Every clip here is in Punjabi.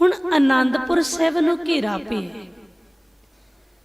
ਹੁਣ ਆਨੰਦਪੁਰ ਸਾਹਿਬ ਨੂੰ ਘੇਰਾ ਪਿਆ।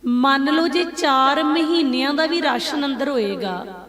ਮੰਨ ਲਓ ਜੇ 4 ਮਹੀਨਿਆਂ ਦਾ ਵੀ ਰਾਸ਼ਨ ਅੰਦਰ ਹੋਏਗਾ,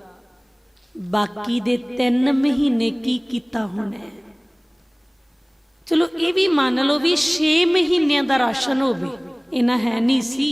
ਬਾਕੀ ਦੇ 3 ਮਹੀਨੇ ਕੀ ਕੀਤਾ ਹੋਣਾ ਚਲੋ ਇਹ ਵੀ ਮੰਨ ਲਓ ਵੀ 6 ਮਹੀਨਿਆਂ ਦਾ ਰਾਸ਼ਨ ਹੋਵੇ ਇਹਨਾਂ ਹੈ ਨਹੀਂ ਸੀ।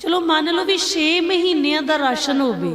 ਚਲੋ ਮੰਨ ਲਓ ਵੀ 6 ਮਹੀਨਿਆਂ ਦਾ ਰਾਸ਼ਨ ਹੋਵੇ,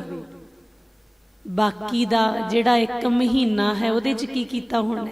ਬਾਕੀ ਦਾ ਜਿਹੜਾ 1 ਮਹੀਨਾ ਹੈ ਉਹਦੇ 'ਚ ਕੀ ਕੀਤਾ ਹੋਣਾ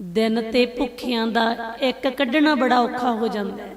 ਦਿਨ ਤੇ ਭੁੱਖਿਆਂ ਦਾ ਇੱਕ ਕੱਢਣਾ ਬੜਾ ਔਖਾ ਹੋ ਜਾਂਦਾ ਹੈ।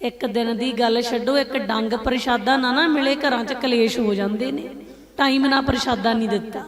ਇੱਕ ਦਿਨ ਦੀ ਗੱਲ ਛੱਡੋ, ਇੱਕ ਡੰਗ ਪ੍ਰਸ਼ਾਦਾ ਨਾ ਨਾ ਮਿਲੇ, ਘਰਾਂ 'ਚ ਕਲੇਸ਼ ਹੋ ਜਾਂਦੇ ਨੇ। ਟਾਈਮ ਨਾਲ ਪ੍ਰਸ਼ਾਦਾ ਨਹੀਂ ਦਿੱਤਾ।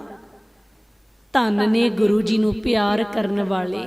ਧੰਨ ਨੇ ਗੁਰੂ ਜੀ ਨੂੰ ਪਿਆਰ ਕਰਨ ਵਾਲੇ।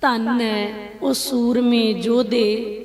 ਧੰਨ ਹੈ ਉਹ ਸੂਰਮੇ ਯੋਧੇ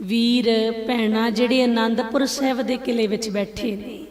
ਵੀਰ, ਭੈਣਾ ਜਿਹੜੇ ਆਨੰਦਪੁਰ ਸਾਹਿਬ ਦੇ ਕਿਲੇ ਵਿੱਚ ਬੈਠੇ ਨੇ।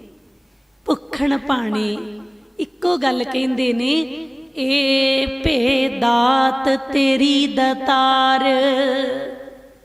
ਭੁੱਖਣ ਪਾਣੀ ਇੱਕੋ ਗੱਲ ਕਹਿੰਦੇ ਨੇ ਏ ਭੇ ਦਾਤ ਤੇਰੀ ਦਤਾਰ।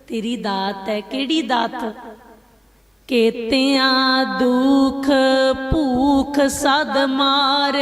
ਤੇਰੀ ਦਾਤ ਹੈ ਕਿਹੜੀ ਦਾਤ? ਕੇਤਿਆਂ ਦੁੱਖ ਭੂਖ ਸਦ ਮਾਰ।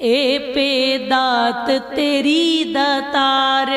ਏ ਪੇ ਦਾਤ ਤੇਰੀ ਦਤਾਰ।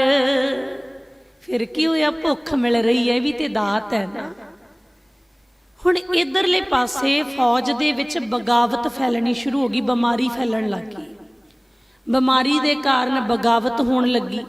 ਫਿਰ ਕੀ ਹੋਇਆ? ਭੁੱਖ ਮਿਲ ਰਹੀ ਹੈ ਵੀ ਤੇ ਦਾਤ ਹੈ ਨਾ। ਹੁਣ ਇਧਰਲੇ ਪਾਸੇ ਫੌਜ ਦੇ ਵਿੱਚ ਬਗਾਵਤ ਫੈਲਣੀ ਸ਼ੁਰੂ ਹੋ ਗਈ, ਬਿਮਾਰੀ ਫੈਲਣ ਲੱਗੀ ਬਿਮਾਰੀ ਦੇ ਕਾਰਨ ਬਗਾਵਤ ਹੋਣ ਲੱਗੀ।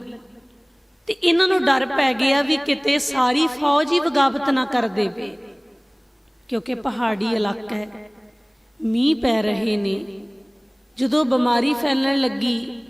ਤੇ ਇਹਨਾਂ ਨੂੰ ਡਰ ਪੈ ਗਿਆ ਵੀ ਕਿਤੇ ਸਾਰੀ ਫੌਜ ਹੀ ਬਗਾਵਤ ਨਾ ਕਰ ਦੇਵੇ। ਕਿਉਂਕਿ ਪਹਾੜੀ ਇਲਾਕਾ ਹੈ, ਮੀਂਹ ਪੈ ਰਹੇ ਨੇ। ਜਦੋਂ ਬਿਮਾਰੀ ਫੈਲਣ ਲੱਗੀ,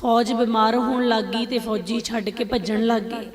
ਫੌਜ ਬਿਮਾਰ ਹੋਣ ਲੱਗੀ ਤੇ ਫੌਜੀ ਛੱਡ ਕੇ ਭੱਜਣ ਲੱਗ ਗਏ।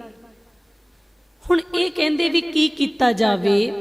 ਹੁਣ ਇਹ ਕਹਿੰਦੇ ਵੀ ਕੀ ਕੀਤਾ ਜਾਵੇ?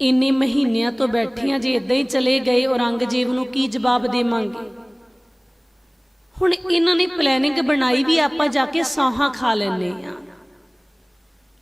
ਇੰਨੇ ਮਹੀਨਿਆਂ ਤੋਂ ਬੈਠੀਆਂ ਜੇ ਇਦਾਂ ਹੀ ਚਲੇ ਗਏ, ਔਰੰਗਜ਼ੇਬ ਨੂੰ ਕੀ ਜਵਾਬ ਦੇਵਾਂਗੇ? ਹੁਣ ਇਹਨਾਂ ਨੇ ਪਲੈਨਿੰਗ ਬਣਾਈ ਵੀ ਆਪਾਂ ਜਾ ਕੇ ਸੌਹਾਂ ਖਾ ਲੈਨੇ ਆ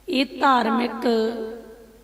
ਇਹ ਧਾਰਮਿਕ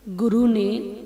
ਗੁਰੂ ਨੇ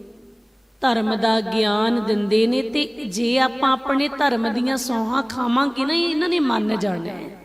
ਧਰਮ ਦਾ ਗਿਆਨ ਦਿੰਦੇ ਨੇ ਤੇ ਜੇ ਆਪਾਂ ਆਪਣੇ ਧਰਮ ਦੀਆਂ ਸੌਹਾਂ ਖਾਵਾਂਗੇ ਨਾ ਇਹਨਾਂ ਨੇ ਮੰਨ ਜਾਣਾ ਹੈ।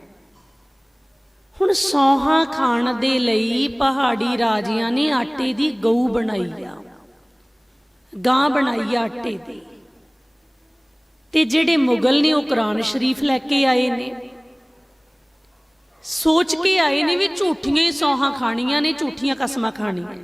ਹੁਣ ਸੌਹਾਂ ਖਾਣ ਦੇ ਲਈ ਪਹਾੜੀ ਰਾਜਿਆਂ ਨੇ ਆਟੇ ਦੀ ਗਊ ਬਣਾਈ ਆ। ਗਾਂ ਬਣਾਈ ਆ ਆਟੇ ਦੀ। ਤੇ ਜਿਹੜੇ ਮੁਗਲ ਨੇ ਉਹ ਕੁਰਾਨ ਸ਼ਰੀਫ ਲੈ ਕੇ ਆਏ ਨੇ। ਸੋਚ ਕੇ ਆਏ ਨੇ ਵੀ ਝੂਠੀਆਂ ਹੀ ਸੌਹਾਂ ਖਾਣੀਆਂ ਨੇ, ਝੂਠੀਆਂ ਕਸਮਾਂ ਖਾਣੀਆਂ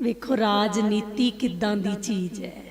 ਵੇਖੋ, ਰਾਜਨੀਤੀ ਕਿੱਦਾਂ ਦੀ ਚੀਜ਼ ਹੈ।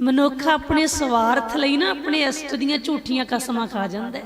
ਮਨੁੱਖ ਆਪਣੇ ਸਵਾਰਥ ਲਈ ਨਾ ਆਪਣੇ ਅਸਤ ਦੀਆਂ ਝੂਠੀਆਂ ਕਸਮਾਂ ਖਾ ਜਾਂਦਾ ਹੈ।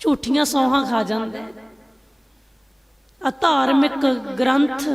ਝੂਠੀਆਂ ਸੌਹਾਂ ਖਾ ਜਾਂਦਾ ਹੈ। ਆ ਗ੍ਰੰਥ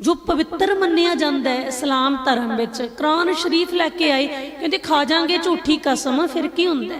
ਜੋ ਪਵਿੱਤਰ ਮੰਨਿਆ ਜਾਂਦਾ ਹੈ ਇਸਲਾਮ ਧਰਮ ਵਿੱਚ, ਕੁਰਾਨ ਸ਼ਰੀਫ ਲੈ ਕੇ ਆਏ, ਕਹਿੰਦੇ ਖਾ ਜਾਾਂਗੇ ਝੂਠੀ ਕਸਮ, ਫਿਰ ਕੀ ਹੁੰਦਾ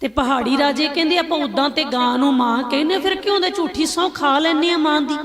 ਤੇ ਪਹਾੜੀ ਰਾਜੇ ਕਹਿੰਦੇ ਆਪਾਂ ਉਦਾਂ ਤੇ ਗਾਂ ਨੂੰ ਮਾਂ ਕਹਿੰਦੇ ਫਿਰ ਕਿਉਂ ਹੁੰਦਾ ਝੂਠੀ ਸੌ ਖਾ ਲੈਨੇ ਆ ਮਾਂ ਦੀ।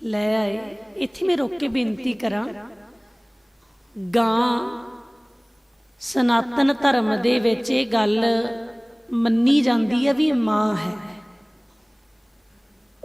ਲੈ ਆਏ, ਇੱਥੇ ਮੈਂ ਰੋਕ ਕੇ ਬੇਨਤੀ ਕਰਾਂ, ਗਾਂ ਸਨਾਤਨ ਧਰਮ ਦੇ ਵਿੱਚ ਇਹ ਗੱਲ ਮੰਨੀ ਜਾਂਦੀ ਹੈ ਵੀ ਮਾਂ ਹੈ।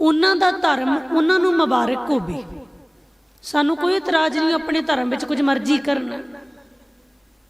ਉਹਨਾਂ ਦਾ ਧਰਮ ਉਹਨਾਂ ਨੂੰ ਮੁਬਾਰਕ ਹੋਵੇ। ਸਾਨੂੰ ਕੋਈ ਇਤਰਾਜ਼ ਨਹੀਂ ਆਪਣੇ ਧਰਮ ਵਿੱਚ ਕੁਝ ਮਰਜ਼ੀ ਕਰਨ।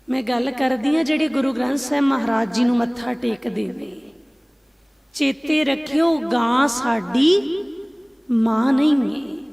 ਮੈਂ ਗੱਲ ਕਰਦੀ ਆ ਜਿਹੜੇ ਗੁਰੂ ਗ੍ਰੰਥ ਸਾਹਿਬ ਮਹਾਰਾਜ ਜੀ ਨੂੰ ਮੱਥਾ ਟੇਕਦੇ ਨੇ। ਚੇਤੇ ਰੱਖਿਓ, ਗਾਂ ਸਾਡੀ ਮਾਂ ਨਹੀਂ ਹੈ।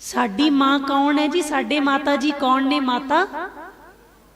ਸਾਡੀ ਮਾਂ ਕੌਣ ਹੈ ਜੀ? ਸਾਡੇ ਮਾਤਾ ਜੀ ਕੌਣ ਨੇ? ਮਾਤਾ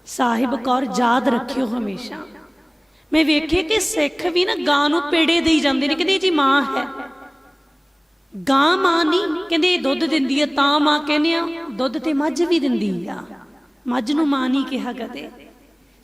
ਸਾਹਿਬ ਕੌਰ, ਯਾਦ ਰੱਖਿਓ ਹਮੇਸ਼ਾ। ਮੈਂ ਵੇਖੇ ਕਿ ਸਿੱਖ ਵੀ ਨਾ ਗਾਂ ਨੂੰ ਪੇੜੇ ਦੇਈ ਜਾਂਦੇ ਨੇ, ਕਹਿੰਦੇ ਜੀ ਮਾਂ ਹੈ। ਗਾਂ ਮਾਂ ਨਹੀਂ ਕਹਿੰਦੇ ਇਹ ਦੁੱਧ ਦਿੰਦੀ ਹੈ ਤਾਂ ਮਾਂ ਕਹਿੰਦੇ ਆ, ਦੁੱਧ ਤੇ ਮੱਝ ਵੀ ਦਿੰਦੀ ਆ। ਮੱਝ ਨੂੰ ਮਾਂ ਨਹੀਂ ਕਿਹਾ ਕਦੇ।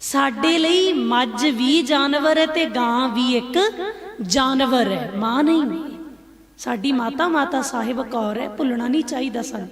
ਸਾਡੇ ਲਈ ਮੱਝ ਵੀ ਜਾਨਵਰ ਹੈ ਤੇ ਗਾਂ ਵੀ ਇੱਕ ਜਾਨਵਰ ਹੈ। ਮਾਂ ਨਹੀਂ। ਸਾਡੀ ਮਾਤਾ ਮਾਤਾ ਸਾਹਿਬ ਕੌਰ ਹੈ, ਭੁੱਲਣਾ ਨਹੀਂ ਚਾਹੀਦਾ ਸਾਨੂੰ।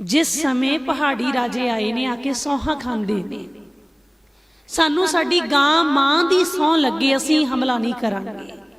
ਜਿਸ ਸਮੇਂ ਪਹਾੜੀ ਰਾਜੇ ਆਏ ਨੇ, ਆ ਕੇ ਸੌਹਾਂ ਖਾਂਦੇ ਨੇ। ਸਾਨੂੰ ਸਾਡੀ ਗਾਂ ਮਾਂ ਦੀ ਸੌਂ ਲੱਗੇ, ਅਸੀਂ ਹਮਲਾ ਨਹੀਂ ਕਰਾਂਗੇ।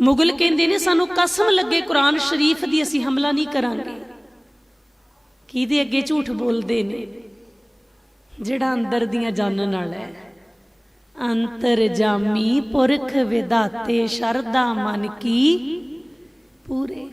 ਮੁਗਲ ਕਹਿੰਦੇ ਨੇ, ਸਾਨੂੰ ਕਸਮ ਲੱਗੇ ਕੁਰਾਨ ਸ਼ਰੀਫ ਦੀ ਅਸੀਂ ਹਮਲਾ ਨਹੀਂ ਕਰਾਂਗੇ। ਕਿਹਦੇ ਅੱਗੇ ਝੂਠ ਬੋਲਦੇ ਨੇ? ਜਿਹੜਾ ਅੰਦਰ ਦੀਆਂ ਜਾਣਨ ਵਾਲਾ ਹੈ। ਅੰਤਰ ਜਾਮੀ ਪੁਰਖ ਵਿਦਾਤੇ ਸ਼ਰਦਾ ਮਨ ਕੀ ਪੂਰੇ।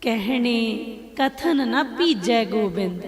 ਕਹਿਣੇ, ਕਥਨ ਨਾ ਭੀਜੈ ਗੋਬਿੰਦ।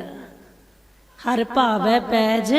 ਹਰ ਭਾਵੈ ਪੈਜ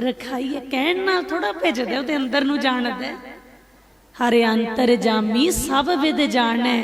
ਰਖਾਈਏ ਕਹਿਣ ਨਾਲ ਥੋੜਾ ਭੇਜਦੇ, ਉਹਦੇ ਅੰਦਰ ਨੂੰ ਜਾਣਦਾ। ਹੈ। ਹਰੇ ਅੰਤਰ ਜਾਮੀ ਸਭ ਵਿਦ ਜਾਣੈ,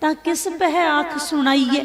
ਤਾਂ ਕਿਸ ਪਹਿ ਆਖ ਸੁਣਾਈਏ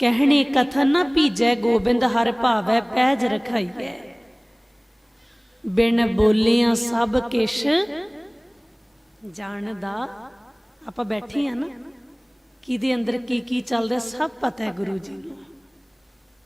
ਕਹਿਣੇ ਕਥਨ ਨਾ ਭੀਜੈ, ਗੋਬਿੰਦ ਹਰ ਭਾਵੈ ਪੈਜ ਰਖਾਈਐ। ਬਿਨ ਬੋਲਿਆਂ ਸਭ ਕਿਛ ਜਾਣਦਾ, ਆਪਾਂ ਬੈਠੇ ਆ ਨਾ, ਕਿਹਦੇ ਅੰਦਰ ਕੀ ਕੀ ਚੱਲਦਾ ਸਭ ਪਤਾ ਹੈ ਗੁਰੂ ਜੀ ਨੂੰ।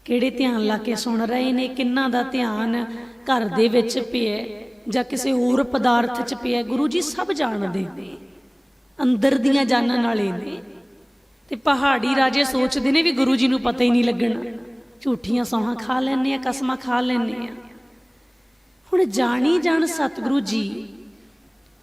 ਕਿਹੜੇ ਧਿਆਨ ਲਾ ਕੇ ਸੁਣ ਰਹੇ ਨੇ, ਕਿੰਨਾ ਦਾ ਧਿਆਨ ਘਰ ਦੇ ਵਿੱਚ ਪਿਆ ਜਾਂ ਕਿਸੇ ਹੋਰ ਪਦਾਰਥ 'ਚ ਪਿਆ, ਗੁਰੂ ਜੀ ਸਭ ਜਾਣਦੇ। ਨੇ ਅੰਦਰ ਦੀਆਂ ਜਾਣਨ ਵਾਲੇ ਨੇ। ਤੇ ਪਹਾੜੀ ਰਾਜੇ ਸੋਚਦੇ ਨੇ ਵੀ ਗੁਰੂ ਜੀ ਨੂੰ ਪਤਾ ਹੀ ਨਹੀਂ ਲੱਗਣਾ। ਝੂਠੀਆਂ ਸੌਹਾਂ ਖਾ ਲੈਣੇ ਆ, ਕਸਮਾਂ ਖਾ ਲੈਣੇ ਆ। ਹੁਣ ਜਾਣੀ ਜਾਣ ਸਤਿਗੁਰੂ ਜੀ,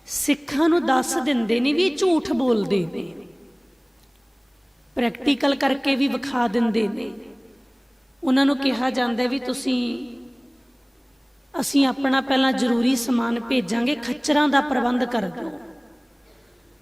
ਸਿੱਖਾਂ ਨੂੰ ਦੱਸ ਦਿੰਦੇ ਨੇ ਵੀ ਝੂਠ ਬੋਲਦੇ ਨੇ। ਪ੍ਰੈਕਟੀਕਲ ਕਰਕੇ ਵੀ ਵਿਖਾ ਦਿੰਦੇ ਨੇ। ਉਹਨਾਂ ਨੂੰ ਕਿਹਾ ਜਾਂਦਾ ਵੀ ਤੁਸੀਂ ਅਸੀਂ ਆਪਣਾ ਪਹਿਲਾਂ ਜ਼ਰੂਰੀ ਸਮਾਨ ਭੇਜਾਂਗੇ, ਖੱਚਰਾਂ ਦਾ ਪ੍ਰਬੰਧ ਕਰ ਦਿਓ।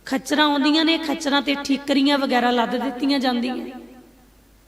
ਖੱਚਰਾਂ ਆਉਂਦੀਆਂ ਨੇ, ਖੱਚਰਾਂ ਤੇ ਠੀਕਰੀਆਂ ਵਗੈਰਾ ਲੱਦ ਦਿੱਤੀਆਂ ਜਾਂਦੀਆਂ।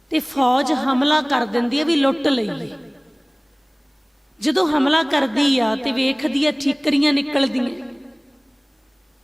ਤੇ ਫੌਜ ਹਮਲਾ ਕਰ ਦਿੰਦੀ ਹੈ ਵੀ ਲੁੱਟ ਲਈ ਜਦੋਂ ਹਮਲਾ ਕਰਦੀ ਆ ਤੇ ਵੇਖਦੀ ਆ ਠੀਕਰੀਆਂ ਨਿਕਲਦੀਆਂ।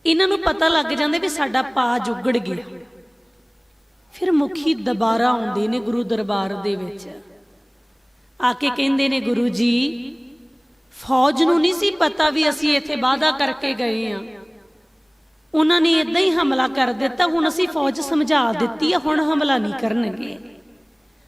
ਇਹਨਾਂ ਨੂੰ ਪਤਾ ਲੱਗ ਜਾਂਦਾ ਵੀ ਸਾਡਾ ਪਾ ਜੁਗੜ ਗਿਆ। ਫਿਰ ਮੁਖੀ ਦੁਬਾਰਾ ਆਉਂਦੇ ਨੇ ਗੁਰੂ ਦਰਬਾਰ ਦੇ ਵਿੱਚ। ਆ ਕੇ ਕਹਿੰਦੇ ਨੇ, ਗੁਰੂ ਜੀ ਫੌਜ ਨੂੰ ਨਹੀਂ ਸੀ ਪਤਾ ਵੀ ਅਸੀਂ ਇੱਥੇ ਵਾਅਦਾ ਕਰਕੇ ਗਏ ਆ ਉਹਨਾਂ ਨੇ ਇਦਾਂ ਹੀ ਹਮਲਾ ਕਰ ਦਿੱਤਾ, ਹੁਣ ਅਸੀਂ ਫੌਜ ਸਮਝਾ ਦਿੱਤੀ ਆ, ਹੁਣ ਹਮਲਾ ਨਹੀਂ ਕਰਨਗੇ।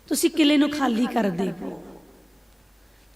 ਤੁਸੀਂ ਕਿਲੇ ਨੂੰ ਖਾਲੀ ਕਰ ਦੇਵੋ।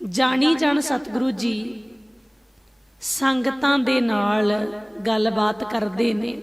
ਜਾਣੀ ਜਾਣ ਸਤਿਗੁਰੂ ਜੀ, ਸੰਗਤਾਂ ਦੇ ਨਾਲ ਗੱਲਬਾਤ ਕਰਦੇ ਨੇ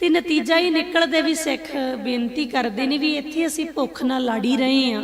ਤੇ ਨਤੀਜਾ ਇਹ ਨਿਕਲਦੇ ਵੀ ਸਿੱਖ ਬੇਨਤੀ ਕਰਦੇ ਨੇ ਵੀ ਇੱਥੇ ਅਸੀਂ ਭੁੱਖ ਨਾਲ ਲੜੀ ਰਹੇ ਆ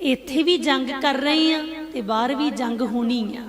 ਇੱਥੇ ਵੀ ਜੰਗ ਕਰ ਰਹੇ ਆ ਤੇ ਬਾਹਰ ਵੀ ਜੰਗ ਹੋਣੀ ਆ।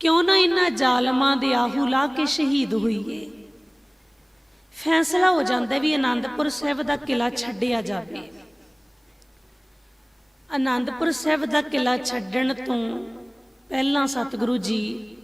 ਕਿਉਂ ਨਾ ਇਹਨਾਂ ਜ਼ਾਲਮਾਂ ਦੇ ਆਹੂ ਲਾ ਕੇ ਸ਼ਹੀਦ ਹੋਈਏ? ਫੈਸਲਾ ਹੋ ਜਾਂਦਾ ਵੀ ਆਨੰਦਪੁਰ ਸਾਹਿਬ ਦਾ ਕਿਲਾ ਛੱਡਿਆ ਜਾਵੇ। ਆਨੰਦਪੁਰ ਸਾਹਿਬ ਦਾ ਕਿਲਾ ਛੱਡਣ ਤੋਂ ਪਹਿਲਾਂ ਸਤਿਗੁਰੂ ਜੀ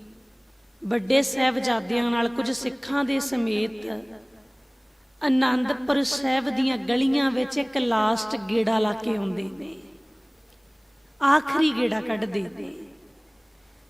ਵੱਡੇ ਸਾਹਿਬਜ਼ਾਦਿਆਂ ਨਾਲ ਕੁਝ ਸਿੱਖਾਂ ਦੇ ਸਮੇਤ ਆਨੰਦਪੁਰ ਸਾਹਿਬ ਦੀਆਂ ਗਲੀਆਂ ਵਿੱਚ ਇੱਕ ਲਾਸਟ ਗੇੜਾ ਲਾ ਕੇ ਆਉਂਦੇ ਨੇ। ਆਖਰੀ ਗੇੜਾ ਕੱਢਦੇ। ਨੇ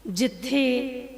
ਜਿੱਥੇ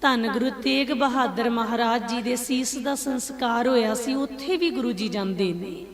ਧੰਨ ਗੁਰੂ ਤੇਗ ਬਹਾਦਰ ਮਹਾਰਾਜ ਜੀ ਦੇ ਸੀਸ ਦਾ ਸੰਸਕਾਰ ਹੋਇਆ ਸੀ, ਉੱਥੇ ਵੀ ਗੁਰੂ ਜੀ ਜਾਂਦੇ ਨੇ।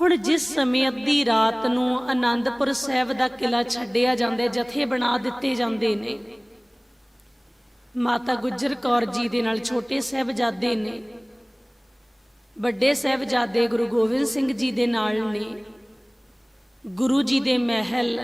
ਹੁਣ ਜਿਸ ਸਮੇਂ ਅੱਧੀ ਰਾਤ ਨੂੰ ਆਨੰਦਪੁਰ ਸਾਹਿਬ ਦਾ ਕਿਲਾ ਛੱਡਿਆ ਜਾਂਦਾ ਜਥੇ ਬਣਾ ਦਿੱਤੇ ਜਾਂਦੇ ਨੇ। ਮਾਤਾ ਗੁਜਰ ਕੌਰ ਜੀ ਦੇ ਨਾਲ ਛੋਟੇ ਸਾਹਿਬਜ਼ਾਦੇ ਨੇ। ਵੱਡੇ ਸਾਹਿਬਜ਼ਾਦੇ ਗੁਰੂ ਗੋਬਿੰਦ ਸਿੰਘ ਜੀ ਦੇ ਨਾਲ ਨੇ। ਗੁਰੂ ਜੀ ਦੇ ਮਹਿਲ।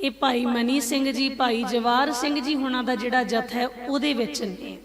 ਇਹ ਭਾਈ ਮਨੀ ਸਿੰਘ ਜੀ, ਭਾਈ ਜਵਾਰ ਸਿੰਘ ਜੀ ਹੁਣਾਂ ਦਾ ਜਿਹੜਾ ਜਥਾ ਹੈ, ਉਹਦੇ ਵਿੱਚ ਨੇ।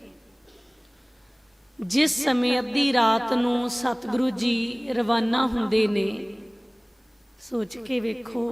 ਜਿਸ ਸਮੇਂ ਅੱਧੀ ਰਾਤ ਨੂੰ ਸਤਿਗੁਰੂ ਜੀ ਰਵਾਨਾ ਹੁੰਦੇ ਨੇ, ਸੋਚ ਕੇ ਵੇਖੋ,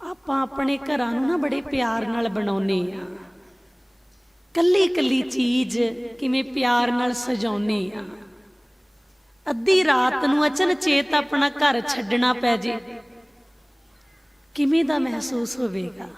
ਆਪਾਂ ਆਪਣੇ ਘਰਾਂ ਨੂੰ ਨਾ ਬੜੇ ਪਿਆਰ ਨਾਲ ਬਣਾਉਨੇ ਆ ਕੱਲੀ ਕੱਲੀ ਚੀਜ਼ ਕਿਵੇਂ ਪਿਆਰ ਨਾਲ ਸਜਾਉਨੇ ਆ ਅੱਧੀ ਰਾਤ ਨੂੰ ਅਚਨਚੇਤ ਆਪਣਾ ਘਰ ਛੱਡਣਾ ਪੈ ਜੇ। ਕਿਵੇਂ ਦਾ ਮਹਿਸੂਸ ਹੋਵੇਗਾ?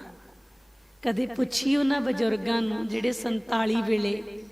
ਕਦੇ ਪੁੱਛੀ ਉਹਨਾਂ ਬਜ਼ੁਰਗਾਂ ਨੂੰ ਜਿਹੜੇ 47 ਵੇਲੇ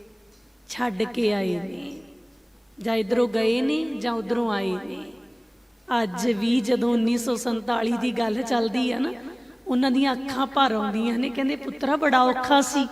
ਛੱਡ ਕੇ ਆਏ ਨੇ, ਜਾਂ ਇਧਰੋਂ ਗਏ ਨੇ, ਜਾਂ ਉਧਰੋਂ ਆਏ ਨੇ। ਅੱਜ ਵੀ ਜਦੋਂ 1947 ਦੀ ਗੱਲ ਚੱਲਦੀ ਆ ਨਾ, ਉਹਨਾਂ ਦੀਆਂ ਅੱਖਾਂ ਭਰ ਆਉਂਦੀਆਂ ਨੇ, ਕਹਿੰਦੇ ਪੁੱਤਰਾ ਬੜਾ ਔਖਾ ਸੀ।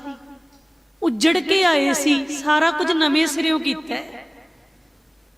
ਉੱਜੜ ਕੇ ਆਏ ਸੀ, ਸਾਰਾ ਕੁਝ ਨਵੇਂ ਸਿਰਿਓਂ ਕੀਤਾ ਹੈ।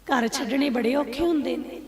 ਘਰ ਛੱਡਣੇ ਬੜੇ ਔਖੇ ਹੁੰਦੇ ਨੇ।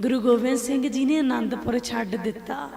ਗੁਰੂ ਗੋਬਿੰਦ ਸਿੰਘ ਜੀ ਨੇ ਆਨੰਦਪੁਰ ਛੱਡ ਦਿੱਤਾ।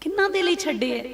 ਕਿੰਨਾ ਦੇ ਲਈ ਛੱਡਿਆ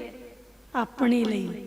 ਆਪਣੇ ਲਈ।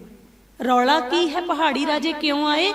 ਰੌਲਾ ਕੀ ਹੈ ਪਹਾੜੀ ਰਾਜੇ ਕਿਉਂ ਆਏ?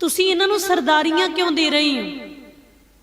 ਤੁਸੀਂ ਇਹਨਾਂ ਨੂੰ ਸਰਦਾਰੀਆਂ ਕਿਉਂ ਦੇ ਰਹੇ ਹੋ?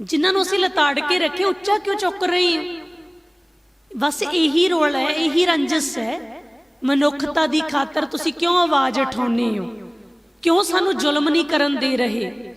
ਜਿਨ੍ਹਾਂ ਨੂੰ ਅਸੀਂ ਲਤਾੜ ਕੇ ਰੱਖੇ, ਉੱਚਾ ਕਿਉਂ ਚੁੱਕ ਰਹੇ ਹੋ? ਬਸ ਇਹੀ ਰੋਲ ਹੈ, ਇਹੀ ਰੰਜਸ ਹੈ। ਮਨੁੱਖਤਾ ਦੀ ਖਾਤਰ ਤੁਸੀਂ ਕਿਉਂ ਆਵਾਜ਼ ਉਠਾਉਂਦੇ ਹੋ? ਕਿਉਂ ਸਾਨੂੰ ਜ਼ੁਲਮ ਨਹੀਂ ਕਰਨ ਦੇ ਰਹੇ?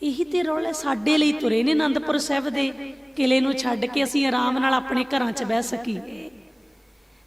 ਇਹੀ ਤੇ ਰੌਲਾ ਸਾਡੇ ਲਈ ਤੁਰੇ ਨੇ ਆਨੰਦਪੁਰ ਸਾਹਿਬ ਦੇ। ਕਿਲੇ ਨੂੰ ਛੱਡ ਕੇ ਅਸੀਂ ਆਰਾਮ ਨਾਲ ਆਪਣੇ ਘਰਾਂ 'ਚ ਬਹਿ ਸਕੀਏ।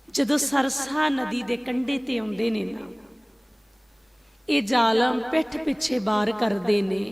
ਜਦੋਂ ਸਰਸਾ ਨਦੀ ਦੇ ਕੰਢੇ ਤੇ ਆਉਂਦੇ ਨੇ ਨਾ, ਇਹ ਜ਼ਾਲਮ ਪਿੱਠ ਪਿੱਛੇ ਬਾਰ ਕਰਦੇ ਨੇ।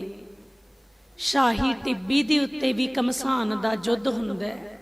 ਸ਼ਾਹੀ ਟਿੱਬੀ ਦੇ ਉੱਤੇ ਵੀ ਕਮਸਾਨ ਦਾ ਯੁੱਧ ਹੁੰਦਾ ਹੈ।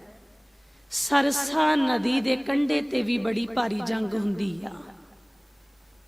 ਸਰਸਾ ਨਦੀ ਦੇ ਕੰਢੇ ਤੇ ਵੀ ਬੜੀ ਭਾਰੀ ਜੰਗ ਹੁੰਦੀ ਆ।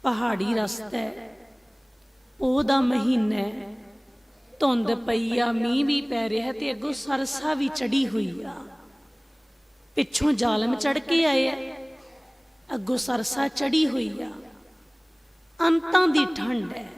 ਪਹਾੜੀ ਰਸਤਾ ਹੈ ਉਹਦਾ ਮਹੀਨਾ ਹੈ ਧੁੰਦ ਪਈ ਆ, ਮੀਂਹ ਵੀ ਪੈ ਰਿਹਾ ਤੇ ਅੱਗੋਂ ਸਰਸਾ ਵੀ ਚੜੀ ਹੋਈ ਆ। ਪਿੱਛੋਂ ਜ਼ਾਲਮ ਚੜ ਕੇ ਆਏ ਆ, ਅੱਗੋਂ ਸਰਸਾ ਚੜੀ ਹੋਈ ਆ। ਅੰਤਾਂ ਦੀ ਠੰਡ ਹੈ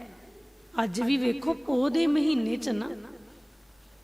ਅੱਜ ਵੀ ਵੇਖੋ ਪੋਹ ਦੇ ਮਹੀਨੇ ਚ ਨਾ।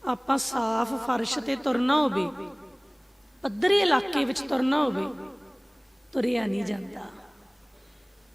ਆਪਾਂ ਸਾਫ਼ ਫਰਸ਼ ਤੇ ਤੁਰਨਾ ਹੋਵੇ, ਪੱਧਰੇ ਇਲਾਕੇ ਵਿੱਚ ਤੁਰਨਾ ਹੋਵੇ, ਤੁਰਿਆ ਨਹੀਂ ਜਾਂਦਾ।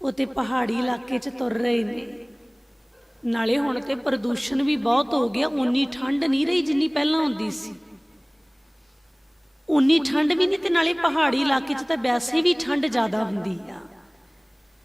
ਉਹ ਤੇ ਪਹਾੜੀ ਇਲਾਕੇ 'ਚ ਤੁਰ ਰਹੇ ਨੇ। ਨਾਲੇ ਹੁਣ ਤੇ ਪ੍ਰਦੂਸ਼ਣ ਵੀ ਬਹੁਤ ਹੋ ਗਿਆ ਉਨੀ ਠੰਡ ਨਹੀਂ ਰਹੀ ਜਿੰਨੀ ਪਹਿਲਾਂ ਹੁੰਦੀ ਸੀ। ਉਨੀ ਠੰਡ ਵੀ ਨਹੀਂ ਤੇ ਨਾਲੇ ਪਹਾੜੀ ਇਲਾਕੇ 'ਚ ਤਾਂ ਵੈਸੇ ਵੀ ਠੰਡ ਜ਼ਿਆਦਾ ਹੁੰਦੀ ਆ।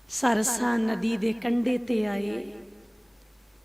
ਸਰਸਾ ਨਦੀ ਦੇ ਕੰਢੇ ਤੇ ਆਏ,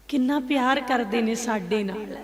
ਕਿੰਨਾ ਪਿਆਰ ਕਰਦੇ ਨੇ ਸਾਡੇ ਨਾਲ।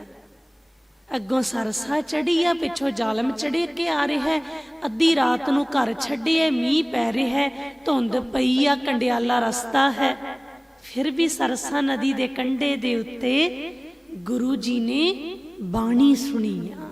ਅੱਗੋਂ ਸਰਸਾ ਚੜੀ ਆ, ਪਿੱਛੋਂ ਜ਼ਾਲਮ ਚੜੇ ਕੇ ਆ ਰਿਹਾ ਹੈ, ਅੱਧੀ ਰਾਤ ਨੂੰ ਘਰ ਛੱਡਿਆ, ਮੀਂਹ ਪੈ ਰਿਹਾ ਹੈ, ਧੁੰਦ ਪਈ ਆ, ਕੰਡਿਆਲਾ ਰਸਤਾ ਹੈ। ਫਿਰ ਵੀ ਸਰਸਾ ਨਦੀ ਦੇ ਕੰਢੇ ਦੇ ਉੱਤੇ ਗੁਰੂ ਜੀ ਨੇ ਬਾਣੀ ਸੁਣੀ ਆ।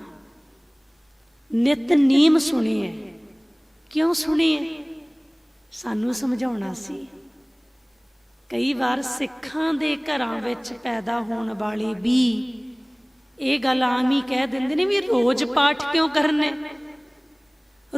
ਨਿਤਨੇਮ ਹੈ ਕਿਉਂ ਸੁਣੀਏ ਸਾਨੂੰ ਸਮਝਾਉਣਾ ਸੀ। ਕਈ ਵਾਰ ਸਿੱਖਾਂ ਦੇ ਘਰਾਂ ਵਿੱਚ ਪੈਦਾ ਹੋਣ ਵਾਲੇ ਵੀ ਇਹ ਗੱਲ ਆਮ ਹੀ ਕਹਿ ਦਿੰਦੇ ਨੇ ਵੀ ਰੋਜ਼ ਪਾਠ ਕਿਉਂ ਕਰਨਾ ਹੈ?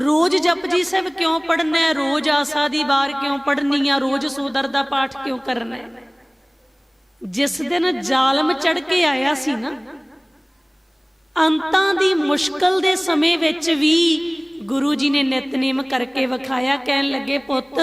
ਰੋਜ਼ ਜਪਜੀ ਸਾਹਿਬ ਕਿਉਂ ਪੜ੍ਹਨਾ ਹੈ? ਰੋਜ਼ ਆਸਾ ਦੀ ਵਾਰ ਕਿਉਂ ਪੜ੍ਹਨੀ ਆ? ਰੋਜ਼ ਸੂਦਰ ਦਾ ਪਾਠ ਕਿਉਂ ਕਰਨਾ ਹੈ? ਜਿਸ ਦਿਨ ਜ਼ਾਲਮ ਚੜ ਕੇ ਆਇਆ ਸੀ ਨਾ, ਅੰਤਾਂ ਦੀ ਮੁਸ਼ਕਲ ਦੇ ਸਮੇਂ ਵਿੱਚ ਵੀ ਗੁਰੂ ਜੀ ਨੇ ਨਿਤਨੇਮ ਕਰਕੇ ਵਿਖਾਇਆ, ਕਹਿਣ ਲੱਗੇ, ਪੁੱਤ,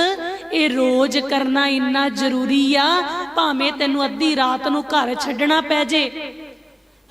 ਇਹ ਰੋਜ਼ ਕਰਨਾ ਇੰਨਾ ਜ਼ਰੂਰੀ ਆ, ਭਾਵੇਂ ਤੈਨੂੰ ਅੱਧੀ ਰਾਤ ਨੂੰ ਘਰ ਛੱਡਣਾ ਪੈ ਜੇ।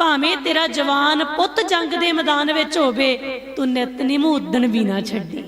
ਭਾਵੇਂ ਤੇਰਾ ਜਵਾਨ ਪੁੱਤ ਜੰਗ ਦੇ ਮੈਦਾਨ ਵਿੱਚ ਹੋਵੇ, ਤੂੰ ਨਿਤਨੇਮ ਉਦਣ ਵੀ ਨਾ ਛੱਡੀ।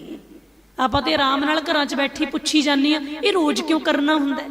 ਆਪਾਂ ਤੇ ਆਰਾਮ ਨਾਲ ਘਰਾਂ 'ਚ ਬੈਠੀ ਪੁੱਛੀ ਜਾਂਦੀ ਆ ਇਹ ਰੋਜ਼ ਕਿਉਂ ਕਰਨਾ ਹੁੰਦਾ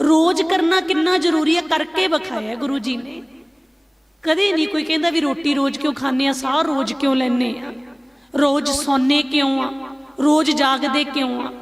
ਰੋਜ਼ ਕਰਨਾ ਕਿੰਨਾ ਜ਼ਰੂਰੀ ਹੈ? ਕਰਕੇ ਵਿਖਾਇਆ ਗੁਰੂ ਜੀ ਨੇ। ਕਦੇ ਨਹੀਂ ਕੋਈ ਕਹਿੰਦਾ ਵੀ ਰੋਟੀ ਰੋਜ਼ ਕਿਉਂ ਖਾਂਦੇ ਆ ਸਾਹ ਰੋਜ਼ ਕਿਉਂ ਲੈਨੇ ਆ ਰੋਜ਼ ਸੌਂਨੇ ਕਿਉਂ ਆ ਰੋਜ਼ ਜਾਗਦੇ ਕਿਉਂ ਆ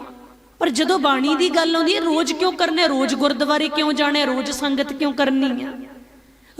ਪਰ ਜਦੋਂ ਬਾਣੀ ਦੀ ਗੱਲ ਆਉਂਦੀ ਹੈ, ਰੋਜ਼ ਕਿਉਂ ਕਰਨਾ? ਰੋਜ਼ ਗੁਰਦੁਆਰੇ ਕਿਉਂ ਜਾਣਾ ਰੋਜ਼ ਸੰਗਤ ਕਿਉਂ ਕਰਨੀ ਆ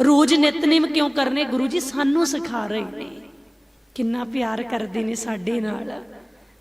ਰੋਜ਼ ਨਿਤਨੇਮ ਕਿਉਂ ਕਰਨੇ? ਗੁਰੂ ਜੀ ਸਾਨੂੰ ਸਿਖਾ ਰਹੇ ਨੇ। ਕਿੰਨਾ ਪਿਆਰ ਕਰਦੇ ਨੇ ਸਾਡੇ ਨਾਲ।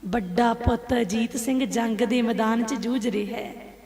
ਵੱਡਾ ਪੁੱਤ ਅਜੀਤ ਸਿੰਘ ਜੰਗ ਦੇ ਮੈਦਾਨ 'ਚ ਜੂਝ ਰਿਹਾ ਹੈ।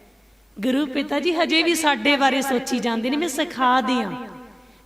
ਗੁਰੂ ਪਿਤਾ ਜੀ, ਹਜੇ ਵੀ ਸਾਡੇ ਬਾਰੇ ਸੋਚੀ ਜਾਂਦੇ ਨੇ। ਮੈਂ ਸਿਖਾ ਦਿਆਂ।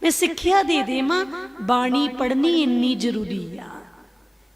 ਮੈਂ ਸਿੱਖਿਆ ਦੇ ਦੇਵਾਂ। ਬਾਣੀ ਪੜ੍ਹਨੀ ਇੰਨੀ ਜ਼ਰੂਰੀ ਆ।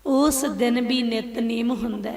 ਉਸ ਦਿਨ ਵੀ ਨਿਤਨੇਮ ਹੁੰਦਾ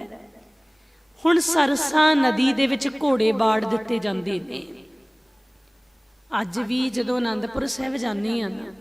ਹੁਣ ਸਰਸਾ ਨਦੀ ਦੇ ਵਿੱਚ ਘੋੜੇ ਬਾੜ ਦਿੱਤੇ ਜਾਂਦੇ ਨੇ। ਅੱਜ ਵੀ ਜਦੋਂ ਆਨੰਦਪੁਰ ਸਾਹਿਬ ਜਾਂਦੇ ਆ ਨਾ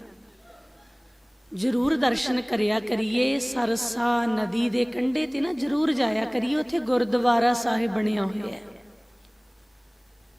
ਜ਼ਰੂਰ ਦਰਸ਼ਨ ਕਰਿਆ ਕਰੀਏ। ਸਰਸਾ ਨਦੀ ਦੇ ਕੰਢੇ ਤੇ ਨਾ ਜ਼ਰੂਰ ਜਾਇਆ ਕਰੀਏ। ਉੱਥੇ ਗੁਰਦੁਆਰਾ ਸਾਹਿਬ ਬਣਿਆ ਹੋਇਆ ਹੈ।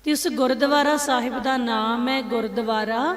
ਤੇ ਉਸ ਗੁਰਦੁਆਰਾ ਸਾਹਿਬ ਦਾ ਨਾਮ ਹੈ ਗੁਰਦੁਆਰਾ।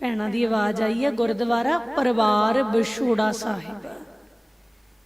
ਭੈਣਾਂ ਦੀ ਆਵਾਜ਼ ਆਈ ਹੈ, ਗੁਰਦੁਆਰਾ ਪਰਿਵਾਰ ਵਿਛੋੜਾ ਸਾਹਿਬ।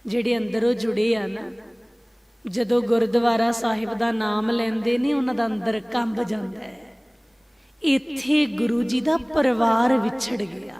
ਜਿਹੜੇ ਅੰਦਰੋਂ ਜੁੜੇ ਆ ਨਾ ਜਦੋਂ ਗੁਰਦੁਆਰਾ ਸਾਹਿਬ ਦਾ ਨਾਮ ਲੈਂਦੇ ਨੇ, ਉਹਨਾਂ ਦਾ ਅੰਦਰ ਕੰਬ ਜਾਂਦਾ ਹੈ। ਇੱਥੇ ਗੁਰੂ ਜੀ ਦਾ ਪਰਿਵਾਰ ਵਿਛੜ ਗਿਆ।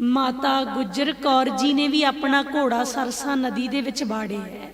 ਮਾਤਾ ਗੁਜਰ ਕੌਰ ਜੀ ਨੇ ਵੀ ਆਪਣਾ ਘੋੜਾ ਸਰਸਾ ਨਦੀ ਦੇ ਵਿੱਚ ਬਾੜਿਆ ਹੈ।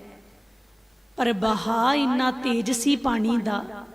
ਪਰ ਬਹਾ ਇੰਨਾ ਤੇਜ਼ ਸੀ ਪਾਣੀ ਦਾ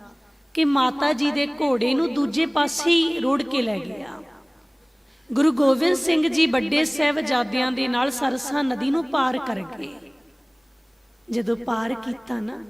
ਕਿ ਮਾਤਾ ਜੀ ਦੇ ਘੋੜੇ ਨੂੰ ਦੂਜੇ ਪਾਸੇ ਹੀ ਰੋੜ ਕੇ ਲੈ ਗਿਆ। ਗੁਰੂ ਗੋਬਿੰਦ ਸਿੰਘ ਜੀ ਵੱਡੇ ਸਾਹਿਬਜ਼ਾਦਿਆਂ ਦੇ ਨਾਲ ਸਰਸਾ ਨਦੀ ਨੂੰ ਪਾਰ ਕਰ ਗਏ। ਜਦੋਂ ਪਾਰ ਕੀਤਾ ਨਾ,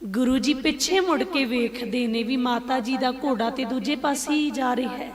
ਗੁਰੂ ਜੀ ਪਿੱਛੇ ਮੁੜ ਕੇ ਵੇਖਦੇ ਨੇ ਵੀ ਮਾਤਾ ਜੀ ਦਾ ਘੋੜਾ ਤੇ ਦੂਜੇ ਪਾਸੇ ਹੀ ਜਾ ਰਿਹਾ ਹੈ।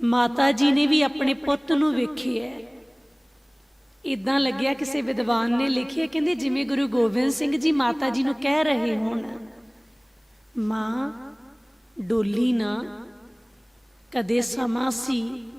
ਮਾਤਾ ਜੀ ਨੇ ਵੀ ਆਪਣੇ ਪੁੱਤ ਨੂੰ ਵੇਖਿਆ ਇਦਾਂ ਲੱਗਿਆ ਕਿਸੇ ਵਿਦਵਾਨ ਨੇ ਲਿਖਿਆ, ਕਹਿੰਦੇ ਜਿਵੇਂ ਗੁਰੂ ਗੋਬਿੰਦ ਸਿੰਘ ਜੀ ਮਾਤਾ ਜੀ ਨੂੰ ਕਹਿ ਰਹੇ ਹੋਣ, ਮਾਂ, ਡੋਲੀ ਨਾ, ਕਦੇ ਸਮਾਂ ਸੀ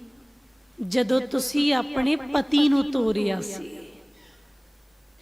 ਜਦੋਂ ਤੁਸੀਂ ਆਪਣੇ ਪਤੀ ਨੂੰ ਤੋਰਿਆ ਸੀ?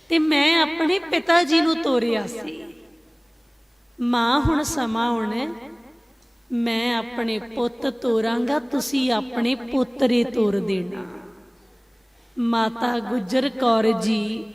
ਤੇ ਮੈਂ ਆਪਣੇ ਪਿਤਾ ਜੀ ਨੂੰ ਤੋਰਿਆ ਸੀ। ਮਾਂ ਹੁਣ ਸਮਾਂ ਹੁਣ ਮੈਂ ਆਪਣੇ ਪੁੱਤ ਤੋਰਾਂਗਾ, ਤੁਸੀਂ ਆਪਣੇ ਪੁੱਤਰੇ ਤੋਰ ਦੇਣਾ। ਮਾਤਾ ਗੁਜਰ ਕੌਰ ਜੀ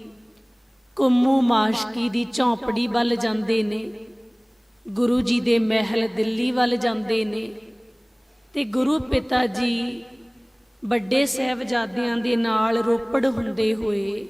ਕੁੰਮੂ ਮਾਸ਼ਕੀ ਦੀ ਝੌਂਪੜੀ ਵੱਲ ਜਾਂਦੇ ਨੇ, ਗੁਰੂ ਜੀ ਦੇ ਮਹਿਲ ਦਿੱਲੀ ਵੱਲ ਜਾਂਦੇ ਨੇ ਤੇ ਗੁਰੂ ਪਿਤਾ ਜੀ ਵੱਡੇ ਸਾਹਿਬਜ਼ਾਦਿਆਂ ਦੇ ਨਾਲ ਰੋਪੜ ਹੁੰਦੇ ਹੋਏ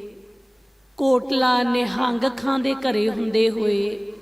ਕੋਟਲਾ ਨਿਹੰਗ ਖਾਂ ਦੇ ਘਰੇ ਹੁੰਦੇ ਹੋਏ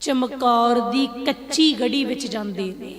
ਚਮਕੌਰ ਦੀ ਕੱਚੀ ਗੜੀ ਵਿੱਚ ਜਾਂਦੇ ਨੇ।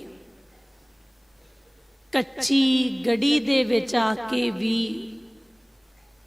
ਕੱਚੀ ਗੜੀ ਦੇ ਵਿੱਚ ਆ ਕੇ ਵੀ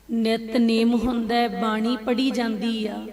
ਨਿਤਨੇਮ ਹੁੰਦਾ ਹੈ, ਬਾਣੀ ਪੜੀ ਜਾਂਦੀ ਆ।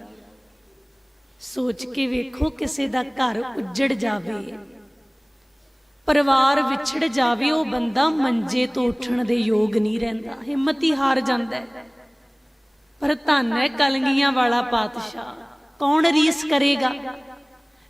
ਸੋਚ ਕੇ ਵੇਖੋ ਕਿਸੇ ਦਾ ਘਰ ਉੱਜੜ ਜਾਵੇ, ਪਰਿਵਾਰ ਵਿਛੜ ਜਾਵੇ, ਉਹ ਬੰਦਾ ਮੰਜੇ ਤੋਂ ਉੱਠਣ ਦੇ ਯੋਗ ਨਹੀਂ ਰਹਿੰਦਾ, ਹਿੰਮਤ ਹੀ ਹਾਰ ਜਾਂਦਾ ਹੈ। ਪਰ ਧੰਨ ਹੈ ਕਲੰਗੀਆਂ ਵਾਲਾ ਪਾਤਸ਼ਾਹ। ਕੌਣ ਰੀਸ ਕਰੇਗਾ?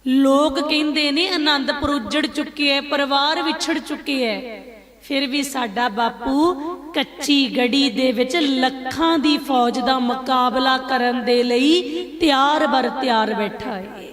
ਲੋਕ ਕਹਿੰਦੇ ਨੇ ਆਨੰਦਪੁਰ ਉੱਜੜ ਚੁੱਕੇ ਐ, ਪਰਿਵਾਰ ਵਿਛੜ ਚੁੱਕੇ ਐ। ਫਿਰ ਵੀ ਸਾਡਾ ਬਾਪੂ ਕੱਚੀ ਗੜੀ ਦੇ ਵਿੱਚ ਲੱਖਾਂ ਦੀ ਫੌਜ ਦਾ ਮੁਕਾਬਲਾ ਕਰਨ ਦੇ ਲਈ ਤਿਆਰ ਬਰ ਤਿਆਰ ਬੈਠਾ ਹੈ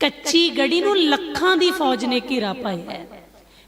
ਕੱਚੀ ਗੜੀ ਨੂੰ ਲੱਖਾਂ ਦੀ ਫੌਜ ਨੇ ਘੇਰਾ ਪਾਇਆ ਹੈ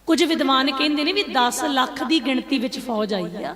ਕੁਝ ਵਿਦਵਾਨ ਕਹਿੰਦੇ ਨੇ ਵੀ 10 ਲੱਖ ਦੀ ਗਿਣਤੀ ਵਿੱਚ ਫੌਜ ਆਈ ਆ।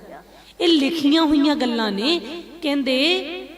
ਇਹ ਲਿਖੀਆਂ ਹੋਈਆਂ ਗੱਲਾਂ ਨੇ। ਕਹਿੰਦੇ,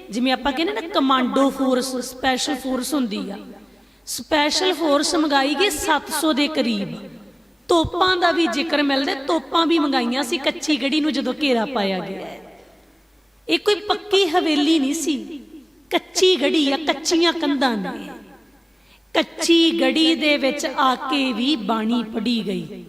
ਜਿਵੇਂ ਆਪਾਂ ਕਹਿੰਦੇ ਨਾ ਕਮਾਂਡੋ ਫੋਰਸ ਸਪੈਸ਼ਲ ਫੋਰਸ ਹੁੰਦੀ ਆ। ਸਪੈਸ਼ਲ ਫੋਰਸ ਮੰਗਾਈ ਗਈ 700 ਦੇ ਕਰੀਬ। ਤੋਪਾਂ ਦਾ ਵੀ ਜ਼ਿਕਰ ਮਿਲਦਾ, ਤੋਪਾਂ ਵੀ ਮੰਗਾਈਆਂ ਸੀ ਕੱਚੀ ਗੜੀ ਨੂੰ ਜਦੋਂ ਘੇਰਾ ਪਾਇਆ ਗਿਆ। ਇਹ ਕੋਈ ਪੱਕੀ ਹਵੇਲੀ ਨਹੀਂ ਸੀ। ਕੱਚੀ ਗੜੀ ਆ, ਕੱਚੀਆਂ ਕੰਧਾਂ ਨੇ। ਕੱਚੀ ਗੜੀ ਦੇ ਵਿੱਚ ਆ ਕੇ ਵੀ ਬਾਣੀ ਪੜੀ ਗਈ।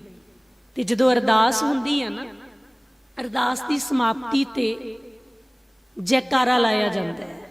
ਤੇ ਜਦੋਂ ਅਰਦਾਸ ਹੁੰਦੀ ਆ ਨਾ ਅਰਦਾਸ ਦੀ ਸਮਾਪਤੀ ਤੇ ਜੈਕਾਰਾ ਲਾਇਆ ਜਾਂਦਾ ਹੈ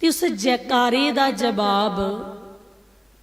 ਤੇ ਉਸ ਜੈਕਾਰੇ ਦਾ ਜਵਾਬ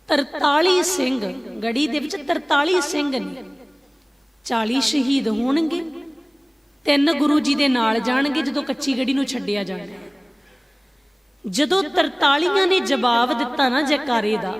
43 ਸਿੰਘ, ਗੜੀ ਦੇ ਵਿੱਚ 43 ਸਿੰਘ ਨੇ। 40 ਸ਼ਹੀਦ ਹੋਣਗੇ, ਤਿੰਨ ਗੁਰੂ ਜੀ ਦੇ ਨਾਲ ਜਾਣਗੇ ਜਦੋਂ ਕੱਚੀ ਗੜੀ ਨੂੰ ਛੱਡਿਆ ਜਾਣਾ ਹੈ। ਜਦੋਂ 43 ਨੇ ਜਵਾਬ ਦਿੱਤਾ ਨਾ ਜੈਕਾਰੇ ਦਾ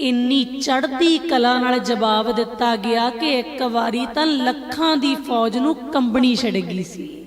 ਇੰਨੀ ਚੜ੍ਹਦੀ ਕਲਾ ਨਾਲ ਜਵਾਬ ਦਿੱਤਾ ਗਿਆ ਕਿ ਇੱਕ ਵਾਰੀ ਤਾਂ ਲੱਖਾਂ ਦੀ ਫੌਜ ਨੂੰ ਕੰਬਣੀ ਛੱਡ ਗਈ ਸੀ।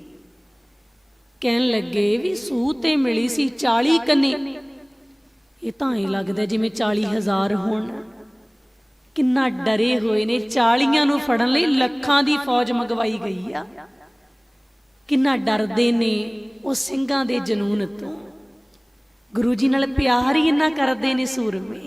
ਕਹਿਣ ਲੱਗੇ ਵੀ ਸੂਹ ਤੇ ਮਿਲੀ ਸੀ 40 ਕੰਨੇ। ਇਹ ਤਾਂ ਹੀ ਲੱਗਦਾ ਜਿਵੇਂ 40000 ਹੋਣ। ਕਿੰਨਾ ਡਰੇ ਹੋਏ ਨੇ 40ਾਂ ਨੂੰ ਫੜਨ ਲਈ ਲੱਖਾਂ ਦੀ ਫੌਜ ਮੰਗਵਾਈ ਗਈ ਆ। ਕਿੰਨਾ ਡਰਦੇ ਨੇ ਉਹ ਸਿੰਘਾਂ ਦੇ ਜਨੂਨ ਤੋਂ। ਗੁਰੂ ਜੀ ਨਾਲ ਪਿਆਰ ਹੀ ਇੰਨਾ ਕਰਦੇ ਨੇ ਸੂਰਮੇ।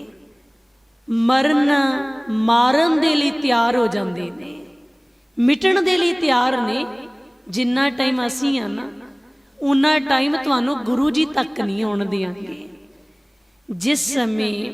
ਮਰਨ ਮਾਰਨ ਦੇ ਲਈ ਤਿਆਰ ਹੋ ਜਾਂਦੇ ਨੇ। ਮਿਟਣ ਦੇ ਲਈ ਤਿਆਰ ਨੇ। ਜਿੰਨਾ ਟਾਈਮ ਅਸੀਂ ਆ ਨਾ ਉਨਾ ਟਾਈਮ ਤੁਹਾਨੂੰ ਗੁਰੂ ਜੀ ਤੱਕ ਨਹੀਂ ਆਉਣ ਦਿਆਂਗੇ ਜਿਸ ਸਮੇਂ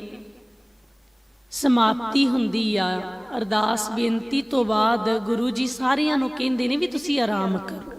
ਸਮਾਪਤੀ ਹੁੰਦੀ ਆ, ਅਰਦਾਸ ਬੇਨਤੀ ਤੋਂ ਬਾਅਦ ਗੁਰੂ ਜੀ ਸਾਰਿਆਂ ਨੂੰ ਕਹਿੰਦੇ ਨੇ ਵੀ ਤੁਸੀਂ ਆਰਾਮ ਕਰੋ।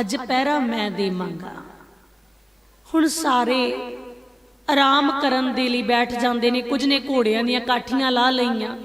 ਅੱਜ ਪਹਿਰਾ ਮੈਂ ਦੇਵਾਂਗਾ। ਹੁਣ ਸਾਰੇ ਆਰਾਮ ਕਰਨ ਦੇ ਲਈ ਬੈਠ ਜਾਂਦੇ ਨੇ, ਕੁਝ ਨੇ ਘੋੜਿਆਂ ਦੀਆਂ ਕਾਠੀਆਂ ਲਾ ਲਈਆਂ।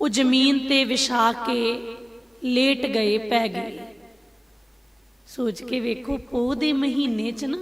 ਉਹ ਜ਼ਮੀਨ ਤੇ ਵਿਛਾ ਕੇ ਲੇਟ ਗਏ, ਪੈ ਗਏ। ਸੋਚ ਕੇ ਵੇਖੋ, ਪੋਹ ਦੇ ਮਹੀਨੇ 'ਚ ਨਾ,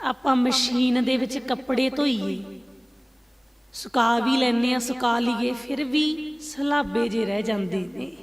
ਆਪਾਂ ਮਸ਼ੀਨ ਦੇ ਵਿੱਚ ਕੱਪੜੇ ਧੋਈਏ। ਸੁਕਾ ਵੀ ਲੈਨੇ ਆ ਸੁਕਾ ਲਈਏ, ਫਿਰ ਵੀ ਸਲਾਬੇ ਜੇ ਰਹਿ ਜਾਂਦੇ ਨੇ।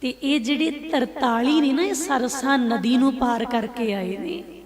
ਤੇ ਇਹ ਜਿਹੜੇ 43 ਨੇ ਨਾ, ਇਹ ਸਰਸਾ ਨਦੀ ਨੂੰ ਪਾਰ ਕਰਕੇ ਆਏ ਨੇ।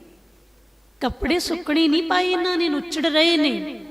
ਕੱਪੜੇ ਸੁੱਕਣੇ ਨਹੀਂ ਪਾਏ ਇਹਨਾਂ ਨੇ, ਨੁੱਚੜ ਰਹੇ ਨੇ।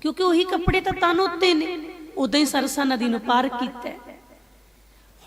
ਕਿਉਂਕਿ ਉਹੀ ਕੱਪੜੇ ਤਾਂ ਤਨ ਉੱਤੇ ਨੇ। ਉਦਾਂ ਹੀ ਸਰਸਾ ਨਦੀ ਨੂੰ ਪਾਰ ਕੀਤਾ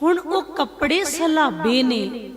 ਹੁਣ ਉਹ ਕੱਪੜੇ ਸਲਾਬੇ ਨੇ।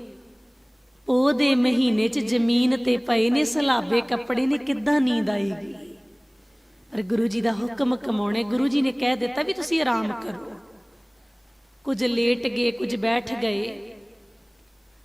ਉਹ ਦੇ ਮਹੀਨੇ 'ਚ ਜ਼ਮੀਨ ਤੇ ਪਏ ਨੇ ਸਲਾਬੇ। ਕੱਪੜੇ ਨੇ ਕਿੱਦਾਂ ਨੀਂਦ ਆਏਗੀ? ਪਰ ਗੁਰੂ ਜੀ ਦਾ ਹੁਕਮ ਕਮਾਉਣੇ ਗੁਰੂ ਜੀ ਨੇ ਕਹਿ ਦਿੱਤਾ ਵੀ ਤੁਸੀਂ ਆਰਾਮ ਕਰੋ। ਕੁਝ ਲੇਟ ਗਏ, ਕੁਝ ਬੈਠ ਗਏ।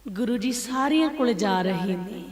ਗੁਰੂ ਜੀ ਸਾਰਿਆਂ ਕੋਲ ਜਾ ਰਹੇ ਨੇ।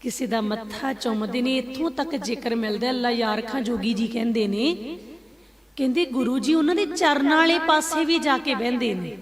ਕਿਸੇ ਦਾ ਮੱਥਾ ਚੁੰਮਦੇ ਨੇ, ਇੱਥੋਂ ਤੱਕ ਜ਼ਿਕਰ ਮਿਲਦਾ ਅੱਲਾ ਯਾਰ ਖਾਂ ਜੋਗੀ ਜੀ ਕਹਿੰਦੇ ਨੇ। ਕਹਿੰਦੇ ਗੁਰੂ ਜੀ, ਉਹਨਾਂ ਦੇ ਚਰਨਾਂ ਵਾਲੇ ਪਾਸੇ ਵੀ ਜਾ ਕੇ ਬਹਿੰਦੇ ਨੇ।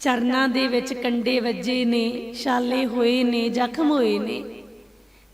ਚਰਨਾਂ ਦੇ ਵਿੱਚ ਕੰਡੇ ਵੱਜੇ ਨੇ, ਛਾਲੇ ਹੋਏ ਨੇ, ਜ਼ਖਮ ਹੋਏ ਨੇ।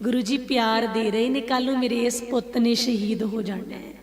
ਗੁਰੂ ਜੀ ਪਿਆਰ ਦੇ ਰਹੇ ਨੇ ਕੱਲ ਨੂੰ ਮੇਰੇ ਇਸ ਪੁੱਤ ਨੇ ਸ਼ਹੀਦ ਹੋ ਜਾਣਾ ਹੈ।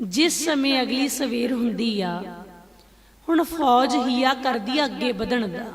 ਜਿਸ ਸਮੇਂ ਅਗਲੀ ਸਵੇਰ ਹੁੰਦੀ ਆ, ਹੁਣ ਫੌਜ ਹੀਆ ਕਰਦੀ ਆ ਅੱਗੇ ਵਧਣ ਦਾ।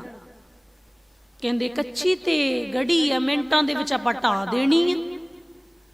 ਕਹਿੰਦੇ, ਕੱਚੀ ਤੇ ਗੜੀ ਆ, ਮਿੰਟਾਂ ਦੇ ਵਿੱਚ ਆਪਾਂ ਢਾ ਦੇਣੀ ਆ।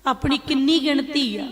ਆਪਣੀ ਕਿੰਨੀ ਗਿਣਤੀ ਆ।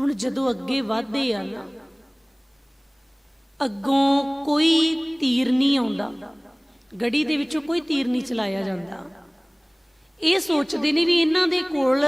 ਹੁਣ ਜਦੋਂ ਅੱਗੇ ਵਧਦੇ ਆ ਨਾ, ਅੱਗੋਂ ਕੋਈ ਤੀਰ ਨਹੀਂ ਆਉਂਦਾ। ਗੜੀ ਦੇ ਵਿੱਚੋਂ ਕੋਈ ਤੀਰ ਨਹੀਂ ਚਲਾਇਆ ਜਾਂਦਾ। ਇਹ ਸੋਚਦੇ ਨੇ ਵੀ ਇਹਨਾਂ ਦੇ ਕੋਲ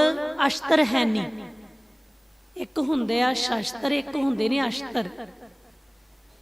ਅਸ਼ਤਰ ਹੈ ਨਹੀਂ। ਇੱਕ ਹੁੰਦੇ ਆ ਸ਼ਸਤਰ, ਇੱਕ ਹੁੰਦੇ ਨੇ ਅਸ਼ਤਰ।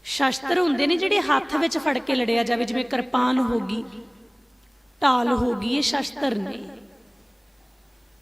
ਸ਼ਸਤਰ ਹੁੰਦੇ ਨੇ ਜਿਹੜੇ ਹੱਥ ਵਿੱਚ ਫੜ ਕੇ ਲੜਿਆ ਜਾਵੇ, ਜਿਵੇਂ ਕਿਰਪਾਨ ਹੋ ਗਈ। ਢਾਲ ਹੋ ਗਈ ਇਹ ਸ਼ਸਤਰ ਨੇ।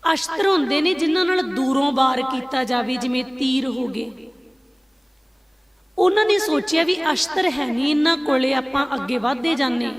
ਅਸ਼ਤਰ ਹੁੰਦੇ ਨੇ ਜਿਨ੍ਹਾਂ ਨਾਲ ਦੂਰੋਂ ਵਾਰ ਕੀਤਾ ਜਾਵੇ, ਜਿਵੇਂ ਤੀਰ ਹੋ ਗਏ। ਉਹਨਾਂ ਨੇ ਸੋਚਿਆ ਵੀ ਅਸ਼ਤਰ ਹੈ ਨਹੀਂ ਇਹਨਾਂ ਕੋਲੇ ਆਪਾਂ ਅੱਗੇ ਵਧਦੇ ਜਾਂਦੇ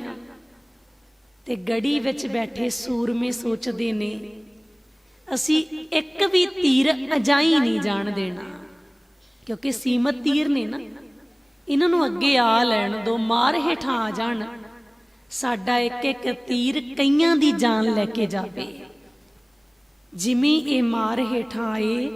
ਤੇ ਗੜੀ ਵਿੱਚ ਬੈਠੇ ਸੂਰਮੇ ਸੋਚਦੇ ਨੇ, ਅਸੀਂ ਇੱਕ ਵੀ ਤੀਰ ਅਜਾਈ ਨਹੀਂ ਜਾਣ ਦੇਣਾ। ਕਿਉਂਕਿ ਸੀਮਤ ਤੀਰ ਨੇ ਨਾ ਇਹਨਾਂ ਨੂੰ ਅੱਗੇ ਆ ਲੈਣ ਦੋ, ਮਾਰ ਹੇਠਾਂ ਆ ਜਾਣ। ਸਾਡਾ ਇੱਕ ਇੱਕ ਤੀਰ ਕਈਆਂ ਦੀ ਜਾਨ ਲੈ ਕੇ ਜਾਵੇ। ਜਿਵੇਂ ਇਹ ਮਾਰ ਹੇਠਾਂ ਆਏ,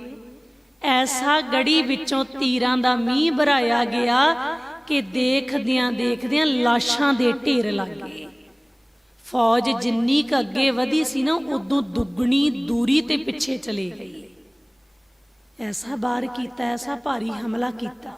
ਐਸਾ ਗੜੀ ਵਿੱਚੋਂ ਤੀਰਾਂ ਦਾ ਮੀਂਹ ਭਰਾਇਆ ਗਿਆ ਕਿ ਦੇਖਦਿਆਂ ਦੇਖਦਿਆਂ ਲਾਸ਼ਾਂ ਦੇ ਢੇਰ ਲੱਗੇ ਫੌਜ ਜਿੰਨੀ ਕ ਅੱਗੇ ਵਧੀ ਸੀ ਨਾ, ਉਦੋਂ ਦੁੱਗਣੀ ਦੂਰੀ ਤੇ ਪਿੱਛੇ ਚਲੇ ਗਈ। ਐਸਾ ਬਾਰ ਕੀਤਾ, ਐਸਾ ਭਾਰੀ ਹਮਲਾ ਕੀਤਾ।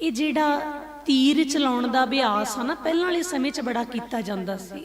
ਇਹ ਜਿਹੜਾ ਤੀਰ ਚਲਾਉਣ ਦਾ ਅਭਿਆਸ ਆ ਨਾ, ਪਹਿਲਾਂ ਵਾਲੇ ਸਮੇਂ 'ਚ ਬੜਾ ਕੀਤਾ ਜਾਂਦਾ ਸੀ।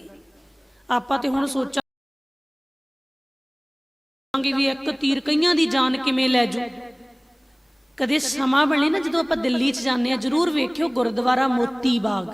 ਆਪਾਂ ਤੇ ਹੁਣ ਸੋਚਾਂਗੇ ਵੀ ਇੱਕ ਤੀਰ ਕਈਆਂ ਦੀ ਜਾਨ ਕਿਵੇਂ ਲੈ ਜੂ। ਕਦੇ ਸਮਾਂ ਬਣੇ ਨਾ, ਜਦੋਂ ਆਪਾਂ ਦਿੱਲੀ 'ਚ ਜਾਂਦੇ ਆ ਜਰੂਰ ਵੇਖਿਓ ਗੁਰਦੁਆਰਾ ਮੋਤੀ ਬਾਗ।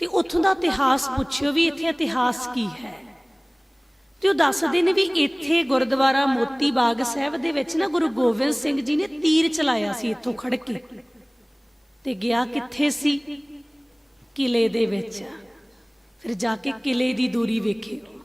ਤੇ ਉੱਥੋਂ ਦਾ ਇਤਿਹਾਸ ਪੁੱਛਿਓ ਵੀ ਇੱਥੇ ਇਤਿਹਾਸ ਕੀ ਹੈ। ਤੇ ਉਹ ਦੱਸਦੇ ਨੇ ਵੀ ਇੱਥੇ ਗੁਰਦੁਆਰਾ ਮੋਤੀ ਬਾਗ ਸਾਹਿਬ ਦੇ ਵਿੱਚ ਨਾ ਗੁਰੂ ਗੋਬਿੰਦ ਸਿੰਘ ਜੀ ਨੇ ਤੀਰ ਚਲਾਇਆ ਸੀ ਇੱਥੋਂ ਖੜ ਕੇ। ਤੇ ਗਿਆ ਕਿੱਥੇ ਸੀ? ਕਿਲੇ ਦੇ ਵਿੱਚ। ਫਿਰ ਜਾ ਕੇ ਕਿਲੇ ਦੀ ਦੂਰੀ ਵੇਖਿਓ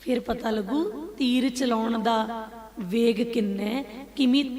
ਫਿਰ ਪਤਾ ਲੱਗੂ ਤੀਰ ਚਲਾਉਣ ਦਾ ਵੇਗ ਕਿੰਨਾ ਹੈ,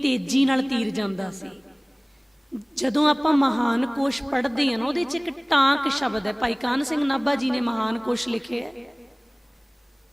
ਤੇਜ਼ੀ ਨਾਲ ਤੀਰ ਜਾਂਦਾ ਸੀ। ਜਦੋਂ ਆਪਾਂ ਮਹਾਨ ਕੋਸ਼ ਪੜ੍ਹਦੇ ਹਾਂ ਨਾ ਉਹਦੇ 'ਚ ਇੱਕ ਟਾਂਕ ਸ਼ਬਦ ਹੈ। ਭਾਈ ਕਾਨ ਸਿੰਘ ਨਾਭਾ ਜੀ ਨੇ ਮਹਾਨ ਕੋਸ਼ ਲਿਖਿਆ ਹੈ।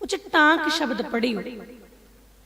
ਉਹ 'ਚ ਟਾਂਕ ਸ਼ਬਦ ਪੜ੍ਹਿਓ।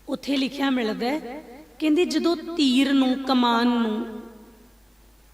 ਉੱਥੇ ਲਿਖਿਆ ਮਿਲਦਾ ਹੈ ਕਹਿੰਦੇ ਜਦੋਂ ਤੀਰ ਨੂੰ ਕਮਾਨ ਨੂੰ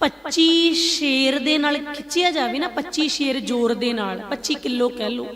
25 ਸ਼ੇਰ ਦੇ ਨਾਲ ਖਿੱਚਿਆ ਜਾਵੇ ਨਾ 25 ਸ਼ੇਰ ਜ਼ੋਰ ਦੇ ਨਾਲ 25 ਕਿਲੋ ਕਹਿ ਲਓ।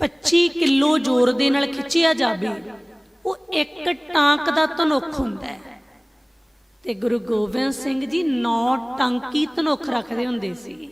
25 ਕਿਲੋ ਜ਼ੋਰ ਦੇ ਨਾਲ ਖਿੱਚਿਆ ਜਾਵੇ, ਉਹ ਇੱਕ ਟਾਂਕ ਦਾ ਧਨੁੱਖ ਹੁੰਦਾ ਹੈ। ਤੇ ਗੁਰੂ ਗੋਬਿੰਦ ਸਿੰਘ ਜੀ 9 ਟਾਂਕੀ ਧਨੁੱਖ ਰੱਖਦੇ ਹੁੰਦੇ ਸੀ।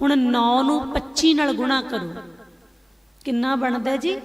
ਹੁਣ 9 ਨੂੰ 25 ਨਾਲ ਗੁਣਾ ਕਰੋ। ਕਿੰਨਾ ਬਣਦਾ ਜੀ?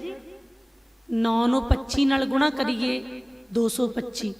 9 ਨੂੰ 25 ਨਾਲ ਗੁਣਾ ਕਰੀਏ 225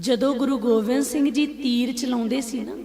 ਜਦੋਂ ਗੁਰੂ ਗੋਬਿੰਦ ਸਿੰਘ ਜੀ ਤੀਰ ਚਲਾਉਂਦੇ ਸੀ ਨਾ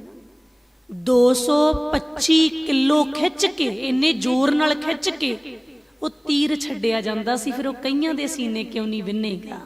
225 ਕਿਲੋ ਖਿੱਚ ਕੇ, ਇੰਨੇ ਜ਼ੋਰ ਨਾਲ ਖਿੱਚ ਕੇ, ਉਹ ਤੀਰ ਛੱਡਿਆ ਜਾਂਦਾ ਸੀ, ਫਿਰ ਉਹ ਕਈਆਂ ਦੇ ਸੀਨੇ ਕਿਉਂ ਨਹੀਂ ਵਿੰਨੇਗਾ?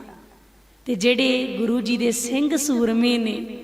ਤੇ ਜਿਹੜੇ ਗੁਰੂ ਜੀ ਦੇ ਸਿੰਘ ਸੂਰਮੇ ਨੇ,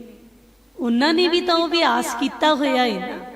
ਉਹਨਾਂ ਨੇ ਵੀ ਤਾਂ ਉਹ ਅਭਿਆਸ ਕੀਤਾ ਹੋਇਆ ਹੈ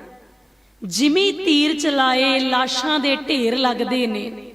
ਜਿਵੇਂ ਤੀਰ ਚਲਾਏ, ਲਾਸ਼ਾਂ ਦੇ ਢੇਰ ਲੱਗਦੇ ਨੇ,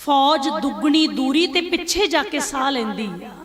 ਫੌਜ ਦੁੱਗਣੀ ਦੂਰੀ ਤੇ ਪਿੱਛੇ ਜਾ ਕੇ ਸਾਹ ਲੈਂਦੀ ਆ।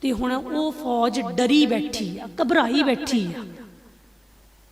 ਤੇ ਹੁਣ ਉਹ ਫੌਜ ਡਰੀ ਬੈਠੀ ਆ, ਘਬਰਾਈ ਬੈਠੀ ਆ।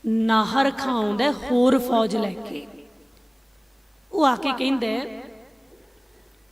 ਨਾਹਰ ਖਾਉਂਦਾ ਹੋਰ ਫੌਜ ਲੈ ਕੇ। ਉਹ ਆ ਕੇ ਕਹਿੰਦਾ,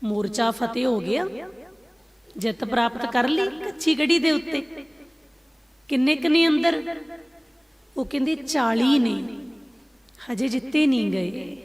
ਮੋਰਚਾ ਫਤਿਹ ਹੋ ਗਿਆ, ਜਿੱਤ ਪ੍ਰਾਪਤ ਕਰ ਲਈ ਕੱਚੀ ਗੜੀ ਦੇ ਉੱਤੇ। ਕਿੰਨੇ ਕਨੇ ਅੰਦਰ? ਉਹ ਕਹਿੰਦੇ 40 ਨੇ। ਹਜੇ ਜਿੱਤੇ ਨਹੀਂ ਗਏ।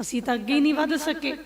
ਅਸੀਂ ਤਾਂ ਅੱਗੇ ਨਹੀਂ ਵੱਧ ਸਕੇ।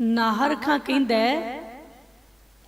ਨਾਹਰ ਖਾਂ ਕਹਿੰਦਾ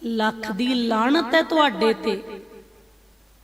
ਲੱਖ ਦੀ ਲਾਹਨਤ ਹੈ ਤੁਹਾਡੇ ਤੇ।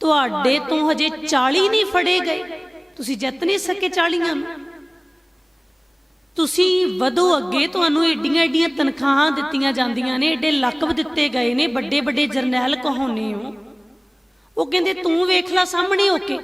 ਤੁਹਾਡੇ ਤੋਂ ਹਜੇ 40 ਨਹੀਂ ਫੜੇ ਗਏ। ਤੁਸੀਂ ਜਿੱਤ ਨਹੀਂ ਸਕੇ 40ਾਂ ਨੂੰ। ਤੁਸੀਂ ਵਧੋ ਅੱਗੇ ਤੁਹਾਨੂੰ ਏਡੀਆਂ ਏਡੀਆਂ ਤਨਖਾਹਾਂ ਦਿੱਤੀਆਂ ਜਾਂਦੀਆਂ ਨੇ, ਏਡੇ ਲਕਬ ਦਿੱਤੇ ਗਏ ਨੇ, ਵੱਡੇ ਵੱਡੇ ਜਰਨੈਲ ਕਹਾਉਨੇ ਹੋ। ਉਹ ਕਹਿੰਦੇ, ਤੂੰ ਵੇਖ ਲੈ ਸਾਹਮਣੇ ਹੋ ਕੇ।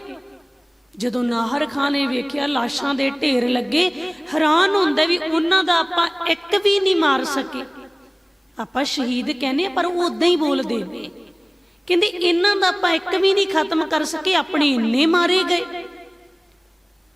ਜਦੋਂ ਨਾਹਰ ਖਾਨ ਨੇ ਵੇਖਿਆ, ਲਾਸ਼ਾਂ ਦੇ ਢੇਰ ਲੱਗੇ, ਹੈਰਾਨ ਹੁੰਦਾ ਵੀ ਉਹਨਾਂ ਦਾ ਆਪਾਂ ਇੱਕ ਵੀ ਨਹੀਂ ਮਾਰ ਸਕੇ। ਆਪਾਂ ਸ਼ਹੀਦ ਕਹਿੰਦੇ ਆ, ਪਰ ਉਹ ਉਦਾਂ ਹੀ ਬੋਲਦੇ ਨੇ ਕਹਿੰਦੇ ਇਹਨਾਂ ਦਾ ਆਪਾਂ ਇੱਕ ਵੀ ਨਹੀਂ ਖਤਮ ਕਰ ਸਕੇ, ਆਪਣੇ ਇੰਨੇ ਮਾਰੇ ਗਏ।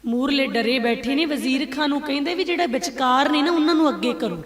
ਮੂਰਲੇ ਡਰੇ ਬੈਠੇ ਨੇ, ਵਜ਼ੀਰ ਖਾਨ ਨੂੰ ਕਹਿੰਦੇ ਵੀ ਜਿਹੜਾ ਵਿਚਕਾਰ ਨੇ ਨਾ, ਉਹਨਾਂ ਨੂੰ ਅੱਗੇ ਕਰੋ।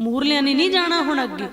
ਮੂਰਲਿਆਂ ਨੇ ਨਹੀਂ ਜਾਣਾ ਹੁਣ ਅੱਗੇ।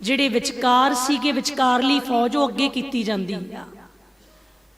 ਜਿਹੜੇ ਵਿਚਕਾਰ ਸੀਗੇ, ਵਿਚਕਾਰਲੀ ਫੌਜ, ਉਹ ਅੱਗੇ ਕੀਤੀ ਜਾਂਦੀ ਆ।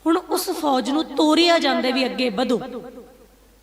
ਹੁਣ ਉਸ ਫੌਜ ਨੂੰ ਤੋਰਿਆ ਜਾਂਦਾ ਵੀ ਅੱਗੇ ਵਧੋ।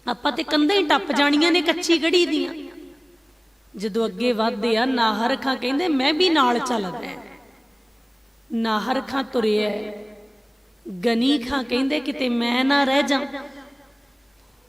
ਆਪਾਂ ਤੇ ਕੰਧਾਂ ਹੀ ਟੱਪ ਜਾਣੀਆਂ ਨੇ ਕੱਚੀ ਗੜੀ ਦੀਆਂ। ਜਦੋਂ ਅੱਗੇ ਵਧਦੇ ਆ, ਨਾਹਰ ਖਾਂ ਕਹਿੰਦੇ, ਮੈਂ ਵੀ ਨਾਲ ਚੱਲਦਾ ਨਾਹਰ ਖਾਂ ਤੁਰਿਆ ਗਨੀ ਖਾਂ ਕਹਿੰਦੇ, ਕਿਤੇ ਮੈਂ ਨਾ ਰਹਿ ਜਾ।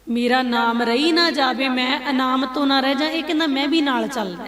ਮੇਰਾ ਨਾਮ ਰਹੀ ਨਾ ਜਾਵੇ, ਮੈਂ ਇਨਾਮ ਤੋਂ ਨਾ ਰਹਿ ਜਾ। ਇਹ ਕਹਿੰਦਾ, ਮੈਂ ਵੀ ਨਾਲ ਚੱਲਦਾ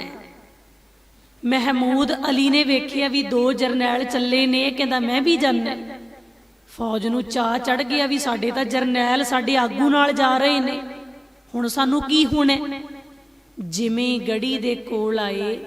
ਮਹਿਮੂਦ ਅਲੀ ਨੇ ਵੇਖਿਆ ਵੀ ਦੋ ਜਰਨੈਲ ਚੱਲੇ ਨੇ, ਇਹ ਕਹਿੰਦਾ, ਮੈਂ ਵੀ ਜਾਣਾ ਫੌਜ ਨੂੰ ਚਾਹ ਚੜ ਗਿਆ ਵੀ ਸਾਡੇ ਤਾਂ ਜਰਨੈਲ ਸਾਡੇ ਆਗੂ ਨਾਲ ਜਾ ਰਹੇ ਨੇ। ਹੁਣ ਸਾਨੂੰ ਕੀ ਹੋਣਾ ਜਿਵੇਂ ਗੜੀ ਦੇ ਕੋਲ ਆਏ।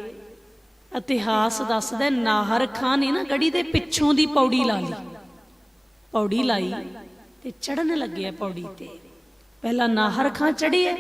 ਇਤਿਹਾਸ ਦੱਸਦਾ ਨਾਹਰ ਖਾਨ ਨੇ ਨਾ ਗੜੀ ਦੇ ਪਿੱਛੋਂ ਦੀ ਪੌੜੀ ਲਾ ਲਈ। ਪੌੜੀ ਲਾਈ ਤੇ ਚੜਨ ਲੱਗਿਆ ਪੌੜੀ ਤੇ। ਪਹਿਲਾਂ ਨਾਹਰ ਖਾਂ ਚੜਿਆ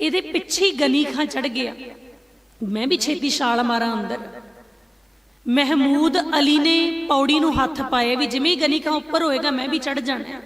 ਇਹਦੇ ਪਿੱਛੇ ਗਨੀ ਖਾਂ ਚੜ ਗਿਆ। ਮੈਂ ਵੀ ਛੇਤੀ ਛਾਲ ਮਾਰਾਂ ਅੰਦਰ। ਮਹਿਮੂਦ ਅਲੀ ਨੇ ਪੌੜੀ ਨੂੰ ਹੱਥ ਪਾਇਆ ਵੀ ਜਿਵੇਂ ਹੀ ਗਨੀ ਖਾਂ ਉੱਪਰ ਹੋਏਗਾ ਮੈਂ ਵੀ ਚੜ ਜਾਣਾ।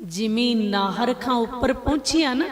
ਜਿਵੇਂ ਨਾਹਰ ਖਾਂ ਉੱਪਰ ਪਹੁੰਚਿਆ ਨਾ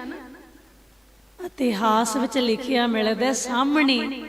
ਇਤਿਹਾਸ ਵਿੱਚ ਲਿਖਿਆ ਮਿਲਦਾ ਸਾਹਮਣੇ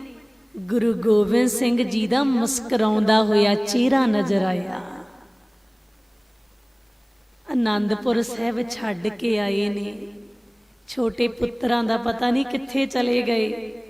ਗੁਰੂ ਗੋਬਿੰਦ ਸਿੰਘ ਜੀ ਦਾ ਮੁਸਕਰਾਉਂਦਾ ਹੋਇਆ ਚਿਹਰਾ ਨਜ਼ਰ ਆਇਆ। ਆਨੰਦਪੁਰ ਸਾਹਿਬ ਛੱਡ ਕੇ ਆਏ ਨੇ। ਛੋਟੇ ਪੁੱਤਰਾਂ ਦਾ ਪਤਾ ਨਹੀਂ ਕਿੱਥੇ ਚਲੇ ਗਏ।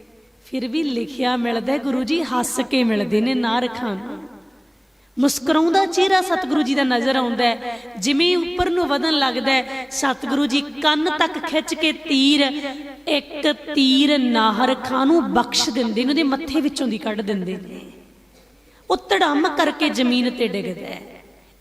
ਫਿਰ ਵੀ ਲਿਖਿਆ ਮਿਲਦਾ ਗੁਰੂ ਜੀ ਹੱਸ ਕੇ ਮਿਲਦੇ ਨੇ ਨਾ। ਰਖਾਂ ਮੁਸਕਰਾਉਂਦਾ ਚਿਹਰਾ ਸਤਿਗੁਰੂ ਜੀ ਦਾ ਨਜ਼ਰ ਆਉਂਦਾ ਹੈ। ਜਿਵੇਂ ਉੱਪਰ ਨੂੰ ਵਧਣ ਲੱਗਦਾ ਹੈ, ਸਤਿਗੁਰੂ ਜੀ ਕੰਨ ਤੱਕ ਖਿੱਚ ਕੇ ਤੀਰ, ਇੱਕ ਤੀਰ ਨਾਹਰ ਖਾਂ ਨੂੰ ਬਖਸ਼ ਦਿੰਦੇ ਨੇ, ਉਹਦੇ ਮੱਥੇ ਵਿੱਚੋਂ ਦੀ ਕੱਢ ਦਿੰਦੇ ਨੇ। ਉਹ ਧੜਮ ਕਰਕੇ ਜ਼ਮੀਨ ਤੇ ਡਿੱਗਦਾ ਹੈ।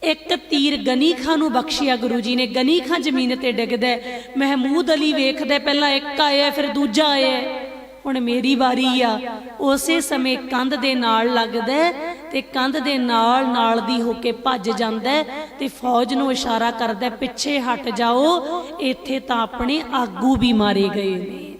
ਇੱਕ ਤੀਰ ਗਨੀ ਖਾਂ ਨੂੰ ਬਖਸ਼ਿਆ ਗੁਰੂ ਜੀ ਨੇ, ਗਨੀ ਖਾਂ ਜ਼ਮੀਨ ਤੇ ਡਿੱਗਦਾ ਹੈ। ਮਹਿਮੂਦ ਅਲੀ ਵੇਖਦਾ ਪਹਿਲਾਂ ਇੱਕ ਆਇਆ, ਫਿਰ ਦੂਜਾ ਆਇਆ ਹੁਣ ਮੇਰੀ ਵਾਰੀ ਆ। ਉਸੇ ਸਮੇਂ ਕੰਧ ਦੇ ਨਾਲ ਲੱਗਦਾ ਤੇ ਕੰਧ ਦੇ ਨਾਲ ਨਾਲ ਦੀ ਹੋ ਕੇ ਭੱਜ ਜਾਂਦਾ ਤੇ ਫੌਜ ਨੂੰ ਇਸ਼ਾਰਾ ਕਰਦਾ ਪਿੱਛੇ ਹਟ ਜਾਓ, ਇੱਥੇ ਤਾਂ ਆਪਣੇ ਆਗੂ ਵੀ ਮਾਰੇ ਗਏ ਨੇ।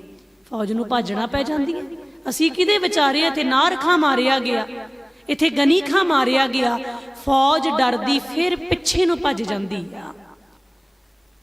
ਫੌਜ ਨੂੰ ਭੱਜਣਾ ਪੈ ਜਾਂਦੀ ਹੈ। ਅਸੀਂ ਕਿਹਦੇ ਵਿਚਾਰੇ ਇੱਥੇ ਨਾਰ ਖਾਂ ਮਾਰਿਆ ਗਿਆ। ਇੱਥੇ ਗਨੀ ਖਾਂ ਮਾਰਿਆ ਗਿਆ। ਫੌਜ ਡਰਦੀ ਫਿਰ ਪਿੱਛੇ ਨੂੰ ਭੱਜ ਜਾਂਦੀ ਆ।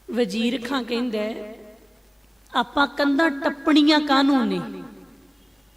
ਵਜ਼ੀਰ ਖਾਂ ਕਹਿੰਦਾ ਆਪਾਂ ਕੰਧਾਂ ਟੱਪਣੀਆਂ ਕਾਹਨੂੰ ਨੇ?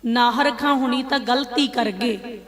ਨਾਹਰ ਖਾਂ ਹੁਣੀ ਤਾਂ ਗਲਤੀ ਕਰ ਗਏ।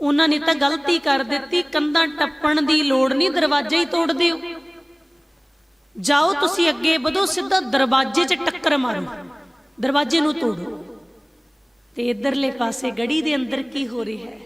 ਉਹਨਾਂ ਨੇ ਤਾਂ ਗਲਤੀ ਕਰ ਦਿੱਤੀ, ਕੰਧਾਂ ਟੱਪਣ ਦੀ ਲੋੜ ਨਹੀਂ, ਦਰਵਾਜੇ ਹੀ ਤੋੜ ਦਿਓ। ਜਾਓ ਤੁਸੀਂ ਅੱਗੇ ਵਧੋ, ਸਿੱਧਾ ਦਰਵਾਜ਼ੇ 'ਚ ਟੱਕਰ ਮਾਰੋ, ਦਰਵਾਜ਼ੇ ਨੂੰ ਤੋੜੋ। ਤੇ ਇਧਰਲੇ ਪਾਸੇ ਗੜੀ ਦੇ ਅੰਦਰ ਕੀ ਹੋ ਰਿਹਾ ਹੈ?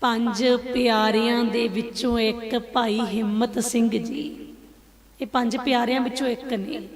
ਪੰਜ ਪਿਆਰਿਆਂ ਦੇ ਵਿੱਚੋਂ ਇੱਕ ਭਾਈ ਹਿੰਮਤ ਸਿੰਘ ਜੀ। ਇਹ ਪੰਜ ਪਿਆਰਿਆਂ ਵਿੱਚੋਂ ਇੱਕ ਨੇ।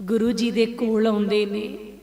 ਗੁਰੂ ਜੀ ਦੇ ਕੋਲ ਆਉਂਦੇ ਨੇ।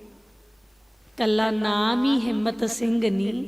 ਕੱਲਾ ਨਾਮ ਹੀ ਹਿੰਮਤ ਸਿੰਘ ਨਹੀਂ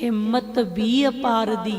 ਹਿੰਮਤ ਵੀ ਅਪਾਰ ਦੀ।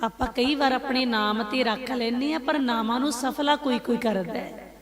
ਆਪਾਂ ਕਈ ਵਾਰ ਆਪਣੇ ਨਾਮ ਤੇ ਰੱਖ ਲੈਨੇ ਆ ਪਰ ਨਾਮਾਂ ਨੂੰ ਸਫਲਾ ਕੋਈ ਕੋਈ ਕਰਦਾ ਹੈ।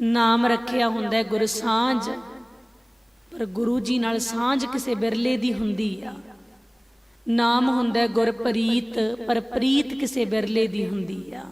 ਨਾਮ ਰੱਖਿਆ ਹੁੰਦਾ ਹੈ ਗੁਰਸਾਂਝ ਪਰ ਗੁਰੂ ਜੀ ਨਾਲ ਸਾਂਝ ਕਿਸੇ ਬਿਰਲੇ ਦੀ ਹੁੰਦੀ ਆ। ਨਾਮ ਹੁੰਦਾ ਹੈ ਗੁਰਪ੍ਰੀਤ, ਪਰ ਪ੍ਰੀਤ ਕਿਸੇ ਬਿਰਲੇ ਦੀ ਹੁੰਦੀ ਆ।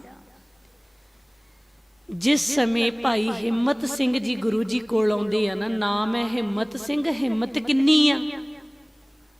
ਜਿਸ ਸਮੇਂ ਭਾਈ ਹਿੰਮਤ ਸਿੰਘ ਜੀ ਗੁਰੂ ਜੀ ਕੋਲ ਆਉਂਦੇ ਆ ਨਾ, ਨਾਮ ਹੈ ਹਿੰਮਤ ਸਿੰਘ, ਹਿੰਮਤ ਕਿੰਨੀ ਆ?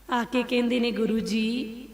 ਆ ਕੇ ਕਹਿੰਦੇ ਨੇ ਗੁਰੂ ਜੀ,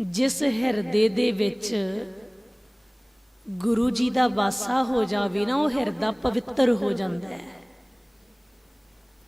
ਜਿਸ ਹਿਰਦੇ ਦੇ ਵਿੱਚ ਗੁਰੂ ਜੀ ਦਾ ਵਾਸਾ ਹੋ ਜਾਵੇ ਨਾ, ਉਹ ਹਿਰਦਾ ਪਵਿੱਤਰ ਹੋ ਜਾਂਦਾ ਹੈ।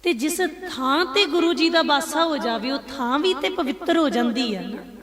ਤੇ ਜਿਸ ਥਾਂ ਤੇ ਗੁਰੂ ਜੀ ਦਾ ਵਾਸਾ ਹੋ ਜਾਵੇ, ਉਹ ਥਾਂ ਵੀ ਤੇ ਪਵਿੱਤਰ ਹੋ ਜਾਂਦੀ ਹੈ ਨਾ।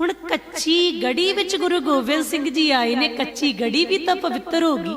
ਹੁਣ ਕੱਚੀ ਗੜੀ ਵਿੱਚ ਗੁਰੂ ਗੋਬਿੰਦ ਸਿੰਘ ਜੀ ਆਏ ਨੇ, ਕੱਚੀ ਗੜੀ ਵੀ ਤਾਂ ਪਵਿੱਤਰ ਹੋ ਗਈ।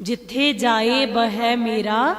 ਜਿੱਥੇ ਜਾਏ ਬਹਿ ਮੇਰਾ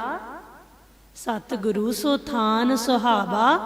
ਸਤਿਗੁਰੂ ਸੋ ਥਾਨ ਸੁਹਾਵਾ।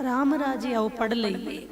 RAM ਰਾਜੇ ਆਓ ਪੜ ਲਈਏ।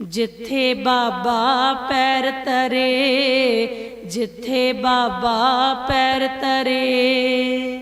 ਜਿੱਥੇ ਬਾਬਾ ਪੈਰ ਤਰੇ, ਜਿੱਥੇ ਬਾਬਾ ਪੈਰ ਤਰੇ।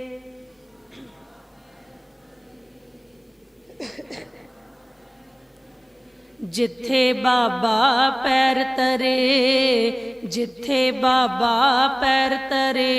ਜਿੱਥੇ ਬਾਬਾ ਪੈਰ ਤਰੇ, ਜਿੱਥੇ ਬਾਬਾ ਪੈਰ ਤਰੇ।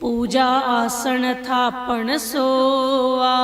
ਪੂਜਾ ਆਸਣ ਥਾਪਣ ਸੋਆ,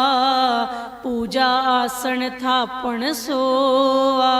ਪੂਜਾ ਆਸਣ ਥਾਪਣ ਸੋਆ।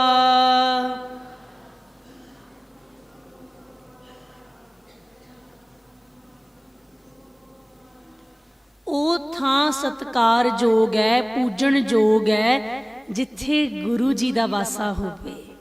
ਉਹ ਥਾਂ ਸਤਕਾਰ ਯੋਗ ਹੈ ਪੂਜਣ ਯੋਗ ਹੈ ਜਿੱਥੇ ਗੁਰੂ ਜੀ ਦਾ ਵਾਸਾ ਹੋਵੇ।